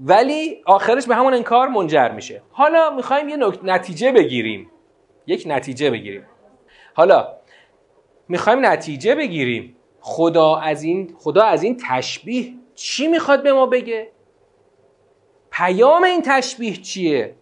ولی آخرش به همون انکار منجر میشه. حالا می‌خوایم یه نتیجه بگیریم. یک نتیجه بگیریم. حالا می‌خوایم نتیجه بگیریم. خدا از این خدا از این تشبیه چی می‌خواد به ما بگه؟ پیام این تشبیه چیه؟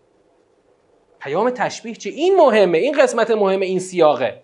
پیام تشبیه چیه این مهمه این قسمت مهمه این سیاقه.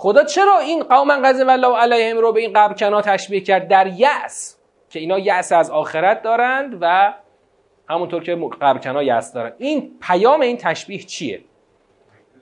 خدا چرا این قوم غضب الله علیهم رو به این قبرکنا تشبیه کرد در یأس؟ که اینا یأس از آخرت دارند و همونطور که قبرکنا یأس دارند این پیام این تشبیه چیه؟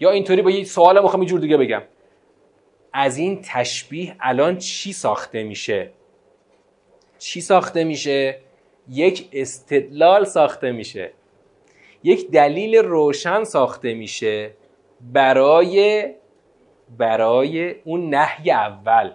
یا اینطوری با یه سوال می‌خوام یه جور دیگه بگم. از این تشبیه الان چی ساخته میشه؟ چی ساخته میشه؟ یک استدلال ساخته میشه. یک دلیل روشن ساخته میشه برای برای اون نهی اول.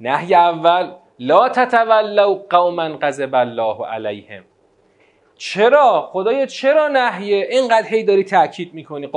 نهی اول لا تتولوا قوما غضب الله علیهم. چرا؟ خدای چرا نهی اینقدر هی داری تاکید می‌کنی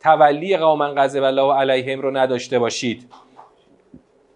تولی قوما غضب الله علیهم رو نداشته باشید.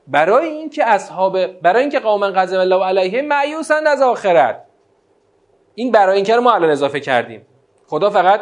برای اینکه اصحاب برای اینکه قوما غضب الله علیهم معیوسند از آخرت. این برای اینکه رو ما الان اضافه کردیم. خدا فقط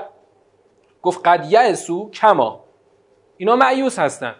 گفت قد یعسو کما. اینا معیوس هستن.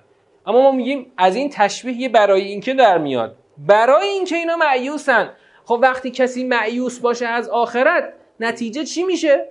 اما ما میگیم از این تشبیه یه برای اینکه در میاد. برای اینکه اینا معیوسن. خب وقتی کسی معیوس باشه از آخرت نتیجه چی میشه؟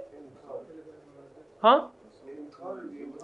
ها؟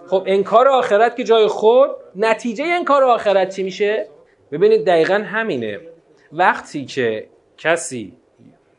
خب انکار آخرت که جای خود نتیجه انکار آخرت چی میشه؟ ببینید دقیقا همینه. وقتی که کسی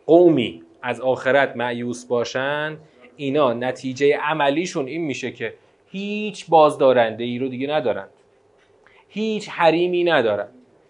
قومی از آخرت معیوس باشن اینا نتیجه عملیشون این میشه که هیچ بازدارنده ای رو دیگه ندارند. هیچ حریمی ندارند.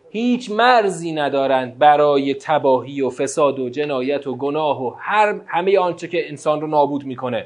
هیچ مرزی ندارند برای تباهی و فساد و جنایت و گناه و هر همه آنچه که انسان رو نابود می‌کنه.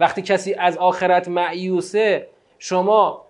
وقتی کسی از آخرت معیوسه شما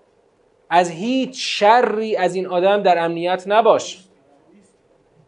از هیچ شری از این آدم در امنیت نباش.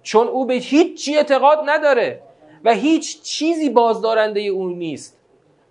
چون او به هیچ چی اعتقاد نداره و هیچ چیزی بازدارنده اون نیست.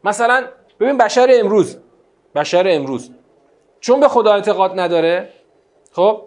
مثلا ببین بشر امروز. بشر امروز. چون به خدا اعتقاد نداره خب؟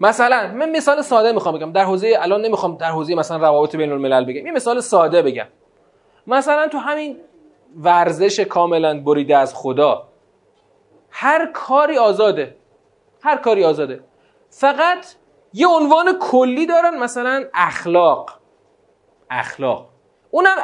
مثلا من مثال ساده می‌خوام بگم. در حوزه الان نمی‌خوام در حوزه مثلا روابط بین الملل بگم. یه مثال ساده بگم. مثلا تو همین ورزش کاملا بریده از خدا هر کاری آزاده. هر کاری آزاده. فقط یه عنوان کلی دارن مثلا اخلاق. اخلاق. اونم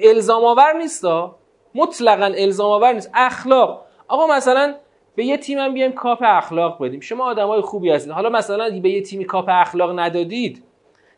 الزام آور نیست مطلقا الزام آور نیست. اخلاق. آقا مثلا به یه تیم هم بیایم کاپ اخلاق بدیم. شما آدمای خوبی هستید. حالا مثلا به یه تیمی کاپ اخلاق ندادید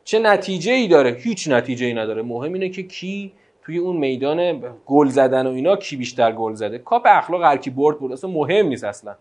چه نتیجه ای داره؟ هیچ نتیجه ای نداره. مهم اینه که کی توی اون میدان گل زدن و اینا کی بیشتر گل زده. کاپ اخلاق هر کی برد برد اصلا مهم نیست اصلا.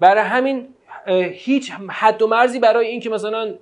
برای همین هیچ حد و مرزی برای اینکه مثلا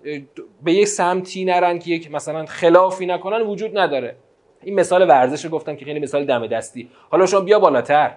به یک سمتی نرن که یک مثلا خلافی نکنن وجود نداره. این مثال ورزش رو گفتم که خیلی مثال دم دستی. حالا شما بیا بالاتر.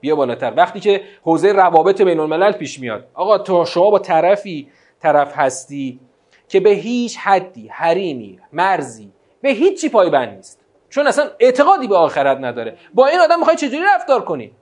بیا بالاتر. وقتی که حوزه روابط بین الملل پیش میاد. آقا تو شما با طرفی طرف هستی که به هیچ حدی حریمی مرزی به هیچی پایبند نیست. چون اصلا اعتقادی به آخرت نداره. با این آدم می‌خوای چجوری رفتار کنی؟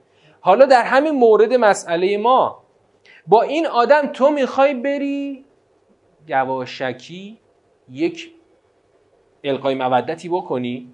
حالا در همین مورد مسئله ما با این آدم تو می‌خوای بری؟ یواشکی یک القای مودتی بکنی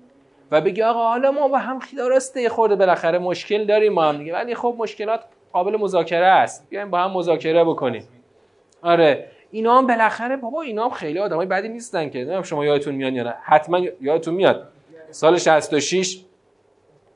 و بگی آقا حالا ما با هم درسته خورده بالاخره مشکل داریم ما هم دیگه. ولی خب مشکلات قابل مذاکره است. بیایم با هم مذاکره بکنیم. آره. اینا هم بالاخره بابا اینا هم خیلی آدمای بدی نیستن که. نمی‌دونم شما یادتون میاد یا نه. حتما یادتون میاد. سال 66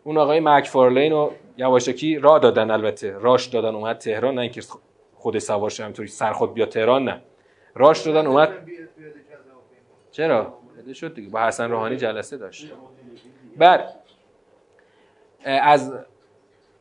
اون آقای مکفارلین و یواشکی را دادن البته. راش دادن اومد تهران. نه اینکه خود سوارش همینطوری سر خود بیا تهران نه. راش دادن اومد. چرا؟ بده شد دیگه. با حسن روحانی جلسه داشت. بعد از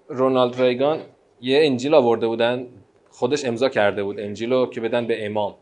رونالد ریگان یه انجیل آورده بودن. خودش امضا کرده بود انجیلو که بدن به امام.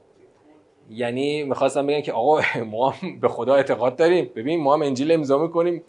یعنی می‌خواستم بگن که آقا ما به خدا اعتقاد داریم. ببین ما هم انجیل امضا می‌کنیم.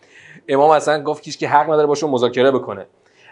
امام اصلا گفت کیش که حق نداره باشون مذاکره بکنه.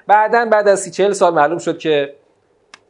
بعدا بعد از سی چهل سال معلوم شد که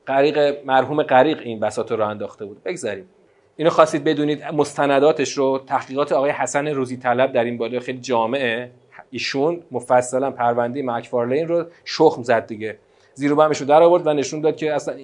غریق مرحوم غریق این بساط رو انداخته بود. بگذاریم. اینو خواستید بدونید مستنداتش رو تحقیقات آقای حسن روزی طلب در این بالا خیلی جامعه. ایشون مفصلا پرونده مکفارلین رو شخم زد دیگه. زیر و رو در آورد و نشون داد که اصلا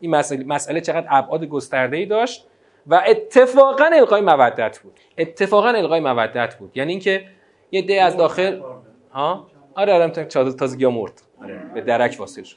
این مسئله مسئله چقدر ابعاد گسترده ای داشت و اتفاقا القای مودت بود. اتفاقا القای مودت بود. یعنی اینکه یه دی از داخل ها؟ آره آره تازگی مرد آره. به درک واصل شد.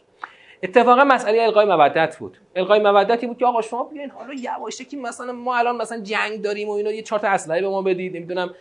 اتفاقا مسئله القای مودت بود. القای مودتی بود که آقا شما بیاین حالا یواشکی مثلا ما الان مثلا جنگ داریم و اینا یه چهار تا اسلحه به ما بدید. نمی‌دونم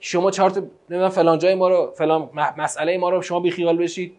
شما چهار تا نمی‌دونم فلان جای ما رو فلان مسئله ما رو شما بیخیال بشید.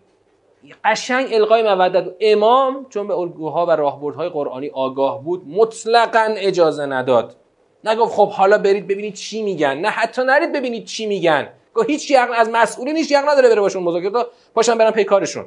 قشنگ القای مودت امام چون به الگوها و راهبردهای قرآنی آگاه بود مطلقا اجازه نداد. نگفت خب حالا برید ببینید چی میگن. نه حتی نرید ببینید چی میگن. گفت هیچ از مسئولین هیچ یق نداره بره باشون مذاکره پاشن برن پی کارشون.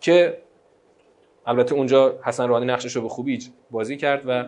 که البته اونجا حسن روحانی نقشش رو به خوبی بازی کرد و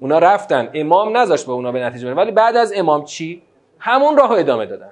اونا رفتن. امام نذاشت به اونا به نتیجه برن ولی بعد از امام چی؟ همون راه ادامه دادن.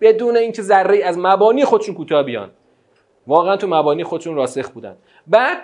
بدون اینکه ذره از مبانی خودشون کوتاه بیان. واقعا تو مبانی خودشون راسخ بودن. بعد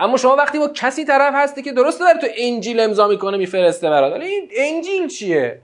اما شما وقتی با کسی طرف هستی که درسته داره تو انجیل امضا می‌کنه میفرسته برات. این انجیل چیه؟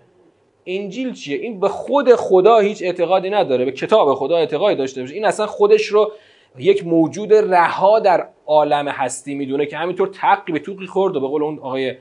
انجیل چیه؟ این به خود خدا هیچ اعتقادی نداره. به کتاب خدا اعتقادی داشته باشه. این اصلا خودش رو یک موجود رها در عالم هستی می‌دونه که همینطور تقی به توقی خورد و به قول اون آقای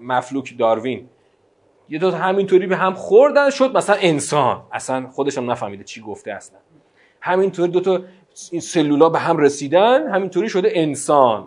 مفلوک داروین. یه دو همینطوری به هم خوردن شد مثلا انسان. اصلا خودش هم نفهمیده چی گفته اصلا. همینطوری دو تا این سلولا به هم رسیدن همینطوری شده انسان.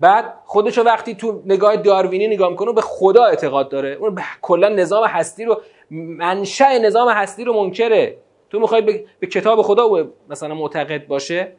بعد خودشو وقتی تو نگاه داروینی نگاه می‌کنه به خدا اعتقاد داره. اون کلا نظام هستی رو منشأ نظام هستی رو منکره. تو می‌خوای به, کتاب خدا مثلا معتقد باشه؟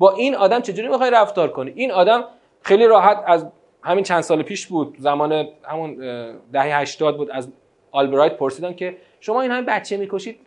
با این آدم چجوری می‌خوای رفتار کنی؟ این آدم خیلی راحت از همین چند سال پیش بود زمان همون دهه 80 بود از آلبرایت پرسیدن که شما این همه بچه می‌کشید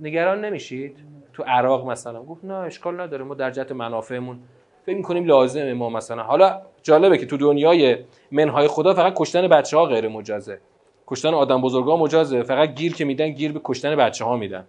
نگران نمیشید؟ تو عراق مثلا؟ گفت نه اشکال نداره ما در جهت منافعمون. فکر می‌کنیم لازمه ما مثلا. حالا جالبه که تو دنیای منهای خدا فقط کشتن بچه ها غیر مجازه کشتن آدم بزرگا مجازه. فقط گیر که میدن گیر به کشتن بچه ها میدن.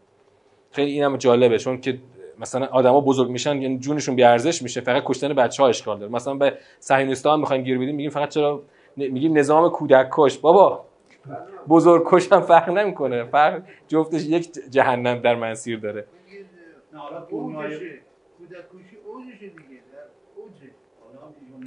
خیلی اینم جالبه چون که مثلا آدما بزرگ میشن یعنی جونشون بی ارزش میشه فقط کشتن بچه ها اشکال داره. مثلا به صهیونیستان می‌خوایم گیر بدیم میگیم فقط چرا میگیم نظام کودک کش. بابا بزرگ کش هم فرق نمی‌کنه. فرق جفتش یک جهنم در منسیر داره.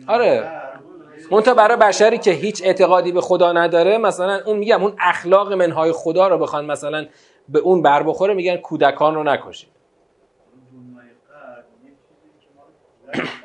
آره. منتها برای بشری که هیچ اعتقادی به خدا نداره مثلا اون میگم اون اخلاق منهای خدا رو بخوان مثلا به اون بر بخوره میگن کودکان رو نکشید.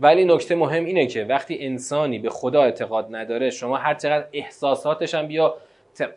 ولی نکته مهم اینه که وقتی انسانی به خدا اعتقاد نداره شما هر چقدر احساساتش هم بیا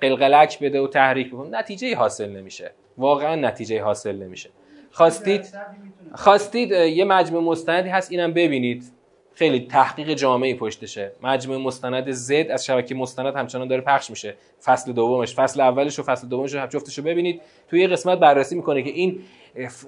قلقلک بده و تحریک بکن نتیجه حاصل نمیشه. واقعا نتیجه حاصل نمیشه. خواستید خواستید یه مجموع مستندی هست اینم ببینید. خیلی تحقیق جامعی پشتشه. مجموع مستند زد از شبکه مستند همچنان داره پخش میشه. فصل دومش. فصل اولش و فصل دومش رو جفتش رو ببینید. توی یه قسمت بررسی می‌کنه که این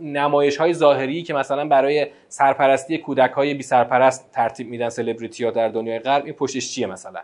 نمایش های ظاهری که مثلا برای سرپرستی کودک های بی سرپرست ترتیب میدن سلبریتی ها در دنیای غرب این پشتش چیه مثلا؟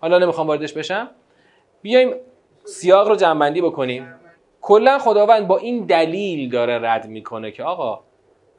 حالا نمی‌خوام واردش بشم. بیایم سیاق رو جنبندی بکنیم. کلا خداوند با این دلیل داره رد می‌کنه که آقا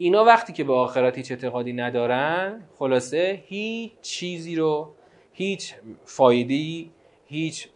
اینا وقتی که به آخرت هیچ اعتقادی ندارن خلاصه هیچ چیزی رو هیچ فایدی هیچ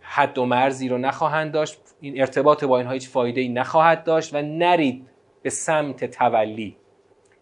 حد و مرزی رو نخواهند داشت. این ارتباط با اینها هیچ فایده ای نخواهد داشت و نرید به سمت تولی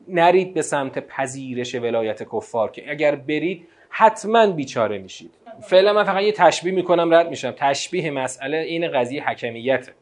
نرید به سمت پذیرش ولایت کفار که اگر برید حتما بیچاره میشید. فعلا من فقط یه تشبیه می‌کنم رد میشم. تشبیه مسئله این قضیه حکمیته.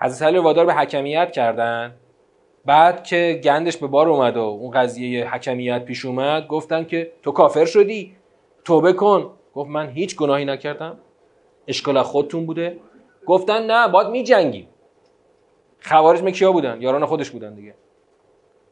حضرت علی وادار به حکمیت کردن. بعد که گندش به بار اومد و اون قضیه حکمیت پیش اومد گفتن که تو کافر شدی توبه کن. گفت من هیچ گناهی نکردم اشکال خودتون بوده. گفتن نه باید می جنگیم خوارج مکیا بودن یاران خودش بودن دیگه.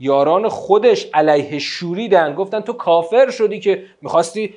یاران خودش علیه شوریدن گفتن تو کافر شدی که می‌خواستی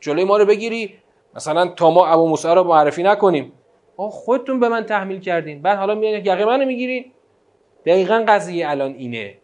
جلوی ما رو بگیری. مثلا تا ما ابو موسی رو معرفی نکنیم. آه خودتون به من تحمیل کردین. بعد حالا میاد یقه منو می‌گیرین؟ دقیقا قضیه الان اینه.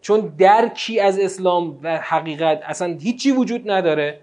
چون درکی از اسلام و حقیقت اصلا هیچی وجود نداره.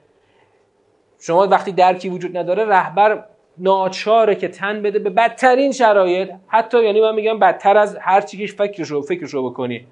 شما وقتی درکی وجود نداره رهبر ناچاره که تن بده به بدترین شرایط. حتی یعنی من میگم بدتر از هر چی که فکرش رو بکنی.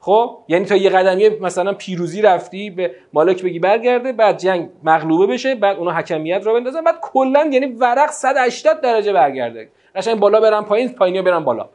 خب؟ یعنی تا یه قدمیه مثلا پیروزی رفتی به مالک بگی برگرده بعد جنگ مغلوبه بشه بعد اونا حکمیت رو بندازن بعد کلا یعنی ورق 180 درجه برگرده. قشنگ بالا برن پایین پایینیا برن بالا.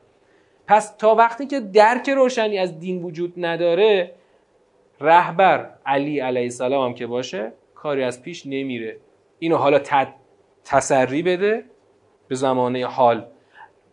پس تا وقتی که درک روشنی از دین وجود نداره رهبر علی علیه السلام هم که باشه کاری از پیش نمیره. اینو حالا تسری بده به زمانه حال.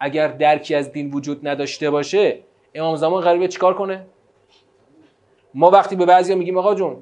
اگر درکی از دین وجود نداشته باشه امام زمان قراره چیکار کنه؟ ما وقتی به بعضیا میگیم آقا جون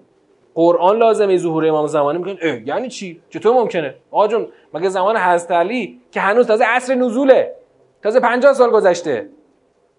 قرآن لازمه ظهور امام زمانی؟ میگن یعنی چی؟ چطور ممکنه؟ آقا جون مگه زمان حضرت علی که هنوز تازه عصر نزوله تازه 50 سال گذشته؟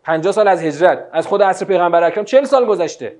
50 سال از هجرت از خود عصر پیغمبر اکرم 40 سال گذشته.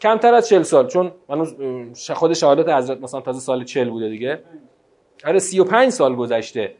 کمتر از 40 سال چون هنوز خود شهادت حضرت مثلا تازه سال 40 بوده دیگه. آره 35 سال گذشته.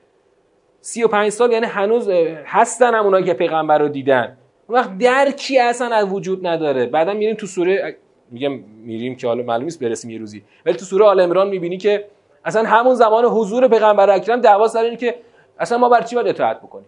35 سال یعنی هنوز هستن هم اونایی که پیغمبر رو دیدن. اون وقت درکی اصلا از وجود نداره. بعدا میریم تو سوره میگم میریم که حالا معلوم نیست برسیم یه روزی. ولی تو سوره آل عمران می‌بینی که اصلا همون زمان حضور پیغمبر اکرم دعوا سر که اصلا ما برای چی باید اطاعت بکنیم؟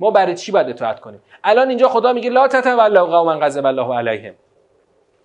ما برای چی باید اطاعت کنیم؟ الان اینجا خدا میگه لا تتولوا قوما غضب الله علیهم.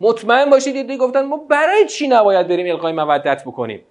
مطمئن باشید دیدی گفتن ما برای چی نباید بریم القای مودت بکنیم؟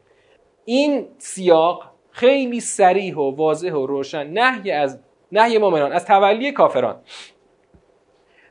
این سیاق خیلی سریح و واضح و روشن نهی از نهی مؤمنان از تولی کافران.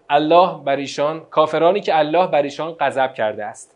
الله بر ایشان کافرانی که الله بر ایشان غضب کرده است.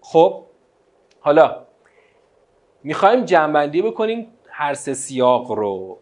خب حالا می‌خوایم جنبندی بکنیم هر سه سیاق رو.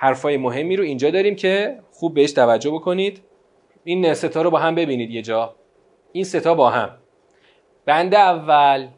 حرفای مهمی رو اینجا داریم که خوب بهش توجه بکنید. این ستا رو با هم ببینید یه جا. این ستا با هم. بند اول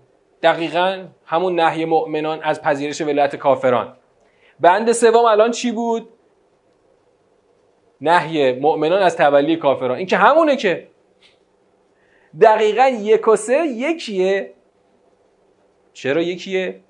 دقیقا همون نهی مؤمنان از پذیرش ولایت کافران. بند سوم الان چی بود؟ نهی مؤمنان از تولی کافران. این که همونه که دقیقا یک و سه یکیه. چرا یکیه؟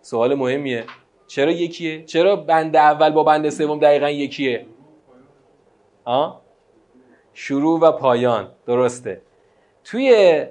سوال مهمیه. چرا یکیه؟ چرا بند اول با بند سوم دقیقا یکیه؟ آه؟ شروع و پایان. درسته. توی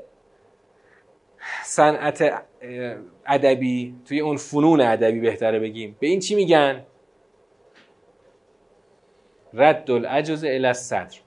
صنعت ادبی توی اون فنون ادبی بهتره بگیم. به این چی میگن؟ رد العجز الى الصدر.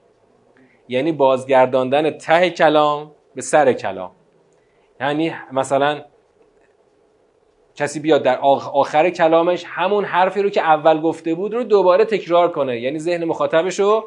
یعنی بازگرداندن ته کلام به سر کلام. یعنی مثلا کسی بیاد در آخر کلامش همون حرفی رو که اول گفته بود رو دوباره تکرار کنه. یعنی ذهن مخاطبش رو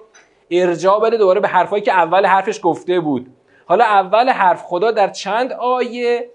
ارجاع بده دوباره به حرفایی که اول حرفش گفته بود. حالا اول حرف خدا در چند آیه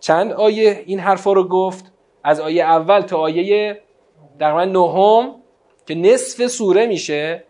چند آیه این حرفا رو گفت؟ از آیه اول تا آیه در نهم که نصف سوره میشه.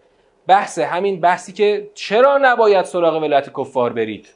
بحث همین بحثی که چرا نباید سراغ ولایت کفار برید؟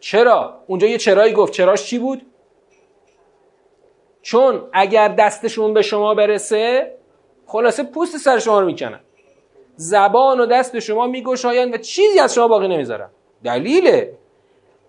چرا؟ اونجا یه چرایی گفت. چراش چی بود؟ چون اگر دستشون به شما برسه خلاصه پوست سر شما رو می‌کنن. زبان و دست شما میگشاین و چیزی از شما باقی نمی‌ذارن. دلیله.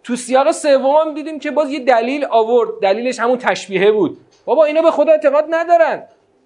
تو سیاق سوم هم دیدیم که باز یه دلیل آورد. دلیلش همون تشبیهه بود. بابا اینا به خدا اعتقاد ندارن.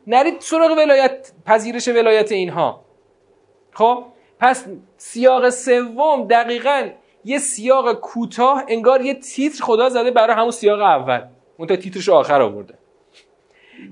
نرید سراغ ولایت پذیرش ولایت اینها. خب؟ پس سیاق سوم دقیقا یه سیاق کوتاه انگار یه تیتر خدا زده برای همون سیاق اول. اون تا تیترش آخر آورده.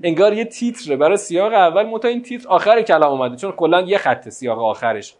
انگار یه تیتره. برای سیاق اول متا این تیتر آخر کلام اومده. چون کلا یه خط سیاق آخرش.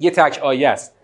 یه تک آیه است.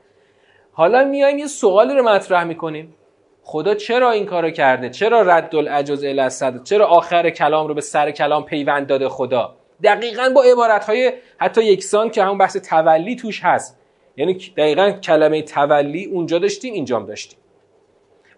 حالا میایم یه سوالی رو مطرح می‌کنیم. خدا چرا این کارو کرده؟ چرا رد العجز الی چرا آخر کلام رو به سر کلام پیوند داده خدا؟ دقیقا با عبارت های حتی یکسان که همون بحث تولی توش هست. یعنی دقیقا کلمه تولی اونجا داشتیم اینجام داشتیم.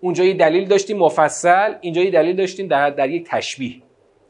اونجا یه دلیل داشتیم مفصل. اینجا یه دلیل داشتیم در, در یک تشبیه.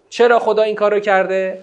چرا خدا این کار رو کرده؟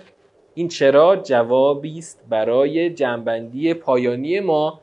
این چرا جوابی است برای جنبندی پایانی ما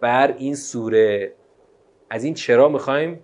بر این سوره. از این چرا می‌خوایم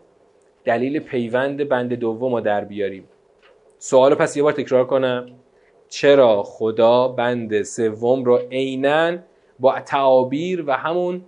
دلیل پیوند بند دوم رو در بیاریم. سوال پس یه بار تکرار کنم. چرا خدا بند سوم رو عینا با تعابیر و همون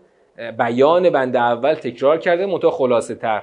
بیان بند اول تکرار کرده؟ منتها خلاصه تر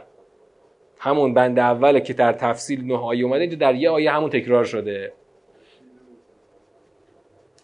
همون بند اوله که در تفصیل نه آیه اومده اینجا در یه آیه همون تکرار شده.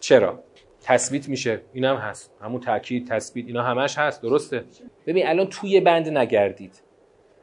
چرا؟ تثبیت میشه. این هم هست. همون تاکید تثبیت اینا همش هست. درسته؟ ببین الان توی بند نگردید.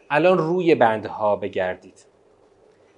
الان روی بندها بگردید.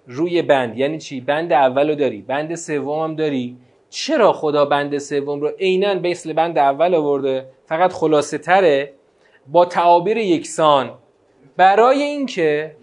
روی بند یعنی چی؟ بند اول رو داری. بند سوم هم داری. چرا خدا بند سوم رو عینا مثل بند اول آورده؟ فقط خلاصه تره. با تعابیر یکسان. برای اینکه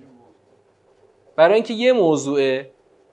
برای اینکه یه موضوعه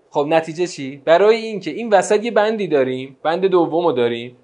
خب نتیجه چی؟ برای اینکه این وسط یه بندی داریم بند دوم رو داریم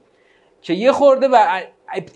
که یه خورده و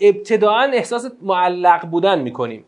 ابتداعا احساس معلق بودن می‌کنیم.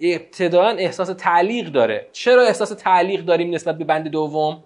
ابتداعا احساس تعلیق داره. چرا احساس تعلیق داریم نسبت به بند دوم؟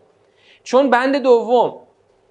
چون بند دوم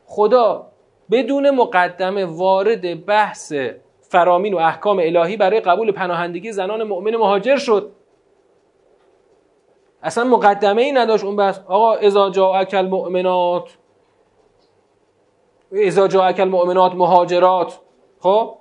خدا بدون مقدمه وارد بحث فرامین و احکام الهی برای قبول پناهندگی زنان مؤمن مهاجر شد. اصلا مقدمه ای نداشت اون بحث آقا ازا جاءک المؤمنات ازا جاءک المؤمنات مهاجرات خب؟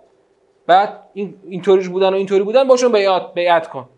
بعد این اینطوریش بودن و اینطوری بودن باشون بیعت بیعت کن.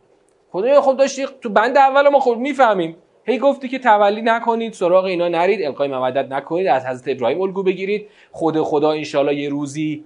خدا خب داشتی تو بند اول ما خب می‌فهمیم. هی گفتی که تولی نکنید سراغ اینا نرید. القای مودت نکنید از حضرت ابراهیم الگو بگیرید. خود خدا انشالله یه روزی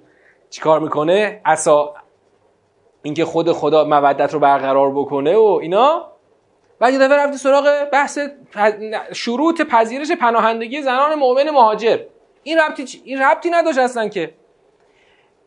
چیکار می‌کنه؟ اصا اینکه خود خدا مودت رو برقرار بکنه و اینا. بعد یه دفعه رفتی سراغ بحث شروط پذیرش پناهندگی زنان مؤمن مهاجر. این ربطی این ربطی نداشت اصلا که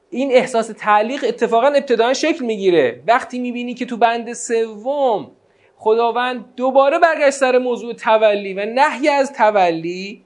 این احساس تعلیق اتفاقا ابتداعا شکل می‌گیره. وقتی می‌بینی که تو بند سوم خداوند دوباره برگشت سر موضوع تولی و نهی از تولی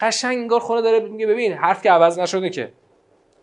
قشنگ انگار خدا داره میگه ببین حرف که عوض نشده که.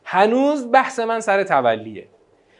هنوز بحث من سر تولیه.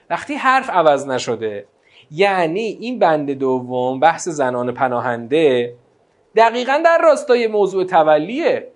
وقتی حرف عوض نشده یعنی این بند دوم بحث زنان پناهنده دقیقا در راستای موضوع تولیه.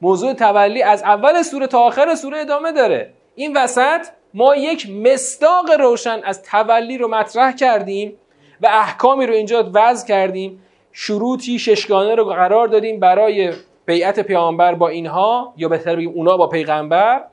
موضوع تولی از اول سوره تا آخر سوره ادامه داره. این وسط ما یک مصداق روشن از تولی رو مطرح کردیم و احکامی رو اینجا وضع کردیم. شروطی ششگانه رو قرار دادیم برای بیعت پیامبر با اینها یا بهتر بگیم اونا با پیغمبر.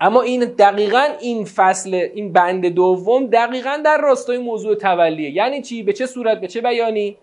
اما این دقیقا این فصل این بند دوم دقیقا در راستای موضوع تولیه. یعنی چی؟ به چه صورت؟ به چه بیانی؟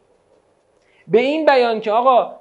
به این بیان که آقا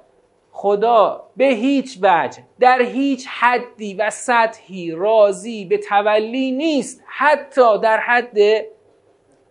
خدا به هیچ وجه در هیچ حدی و سطحی راضی به تولی نیست. حتی در حد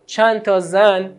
چند تا زن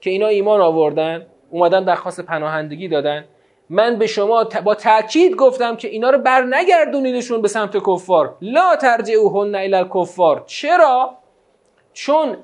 که اینا ایمان آوردن اومدن درخواست پناهندگی دادن. من به شما با تاکید گفتم که اینا رو بر نگردونیدشون به سمت کفار. لا ترجعوهن الی الکفار. چرا؟ چون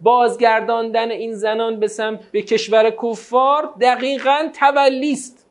بازگرداندن این زنان به سمت به کشور کفار دقیقا تولیست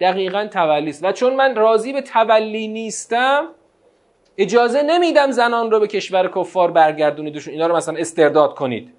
دقیقا تولیست و چون من راضی به تولی نیستم اجازه نمیدم زنان رو به کشور کفار برگردونیدشون. اینا رو مثلا استرداد کنید.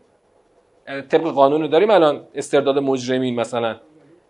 طبق قانون داریم الان استرداد مجرمین مثلا.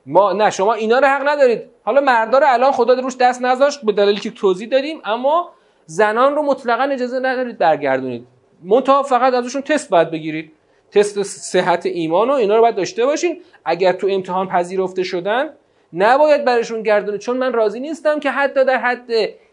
ما نه شما اینا رو حق ندارید. حالا مردا رو الان خدا روش دست نذاشت به دلیلی که توضیح دادیم اما زنان رو مطلقا اجازه ندارید برگردونید. منتها فقط ازشون تست باید بگیرید. تست صحت ایمان و اینا رو باید داشته باشین. اگر تو امتحان پذیرفته شدن نباید برشون گردونید. چون من راضی نیستم که حتی در حد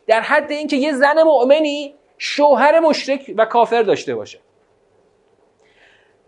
در حد اینکه یه زن مؤمنی شوهر مشرک و کافر داشته باشه.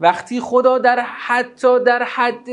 وقتی خدا در حتی در حد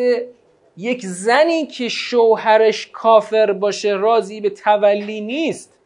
یک زنی که شوهرش کافر باشه راضی به تولی نیست.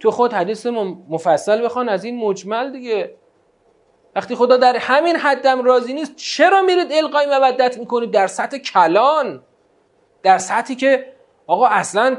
تو خود حدیث مفصل بخوان از این مجمل دیگه. وقتی خدا در همین حدم راضی نیست چرا میرید القای مودت می‌کنید؟ در سطح کلان. در سطحی که آقا اصلا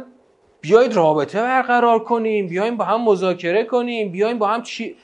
بیایید رابطه برقرار کنیم بیایم با هم مذاکره کنیم بیایم با هم چی...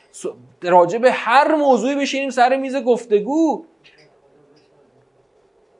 راجع به هر موضوعی بشینیم سر میز گفتگو.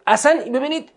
اصلا ببینید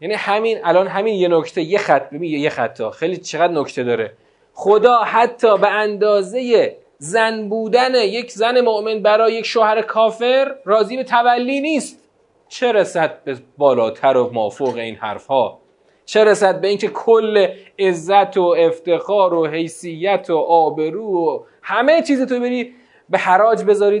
یعنی همین الان همین یه نکته یه خط ببین یه خطا خیلی چقدر نکته داره. خدا حتی به اندازه زن بودن یک زن مؤمن برای یک شوهر کافر راضی به تولی نیست. چه رسد به بالاتر و مافوق این حرف ها چه رسد به اینکه کل عزت و افتخار و حیثیت و آبرو و همه چیز تو بری به حراج بذاری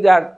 در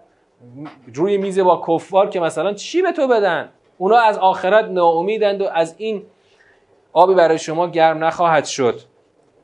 روی میز با کفار که مثلا چی به تو بدن؟ اونا از آخرت ناامیدند و از این آبی برای شما گرم نخواهد شد.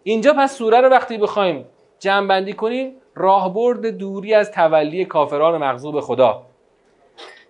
اینجا پس سوره رو وقتی بخوایم جمع بندی کنیم راهبرد دوری از تولی کافران مغضوب خدا.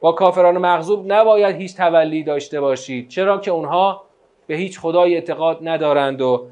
با کافران مغضوب نباید هیچ تولی داشته باشید چرا که اونها به هیچ خدای اعتقاد ندارند و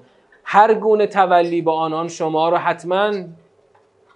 هر گونه تولی با آنان شما رو حتما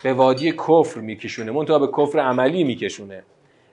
به وادی کفر میکشونه منتها به کفر عملی میکشونه.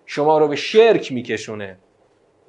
شما رو به شرک میکشونه.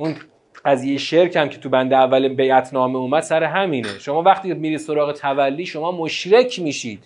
اون قضیه شرک هم که تو بنده اول بیعت نامه اومد سر همینه. شما وقتی میری سراغ تولی شما مشرک میشید.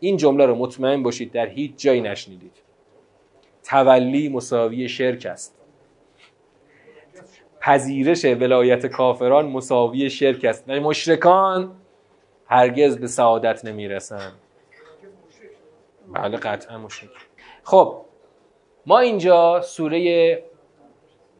این جمله رو مطمئن باشید در هیچ جایی نشنیدید. تولی مساوی شرک است. پذیرش ولایت کافران مساوی شرک است. و مشرکان هرگز به سعادت نمی‌رسن. بله قطعا مشرک. خب ما اینجا سوره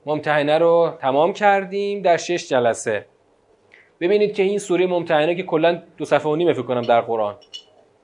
ممتحنه رو تمام کردیم در شش جلسه. ببینید که این سوره ممتحنه که کلا دو صفحه و نیم فکر کنم در قرآن.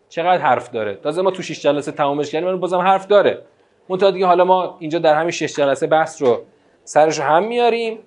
چقدر حرف داره؟ تازه ما تو شش جلسه تمامش کردیم من بازم حرف داره. منتها دیگه حالا ما اینجا در همین شش جلسه بحث رو سرش رو هم میاریم.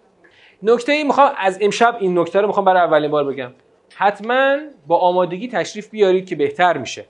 نکته ای می‌خوام از امشب این نکته رو می‌خوام برای اولین بار بگم. حتما با آمادگی تشریف بیارید که بهتر میشه.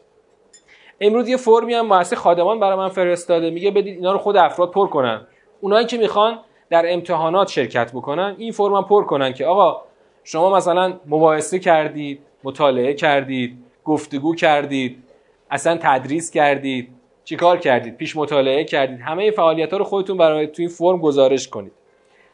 امروز یه فرمی هم مؤسسه خادمان برای من فرستاده. میگه بدید اینا رو خود افراد پر کنن. اونایی که می‌خوان در امتحانات شرکت بکنن این فرم پر کنن که آقا شما مثلا مباحثه کردید مطالعه کردید گفتگو کردید اصلا تدریس کردید چیکار کردید پیش مطالعه کردید همه فعالیت ها رو خودتون برای تو این فرم گزارش کنید.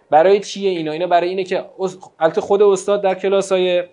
برای چیه اینا؟ اینا برای اینه که البته خود استاد در کلاس های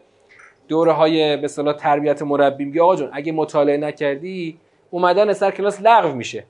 دوره های به تربیت مربی میگه آقا جون اگه مطالعه نکردی اومدن سر کلاس لغو میشه.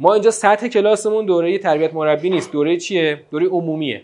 ما اینجا سطح کلاسمون دوره تربیت مربی نیست. دوره چیه؟ دوره عمومیه.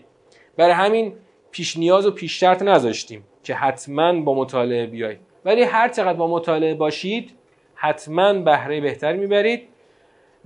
برای همین پیش نیاز و پیش شرط نذاشتیم که حتما با مطالعه بیاید ولی هر چقدر با مطالعه باشید حتما بهره بهتر می‌برید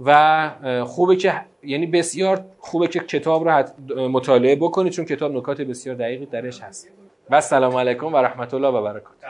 و خوبه که یعنی بسیار خوبه که کتاب رو مطالعه بکنید چون کتاب نکات بسیار دقیقی درش هست. و السلام علیکم و رحمت الله و برکاته.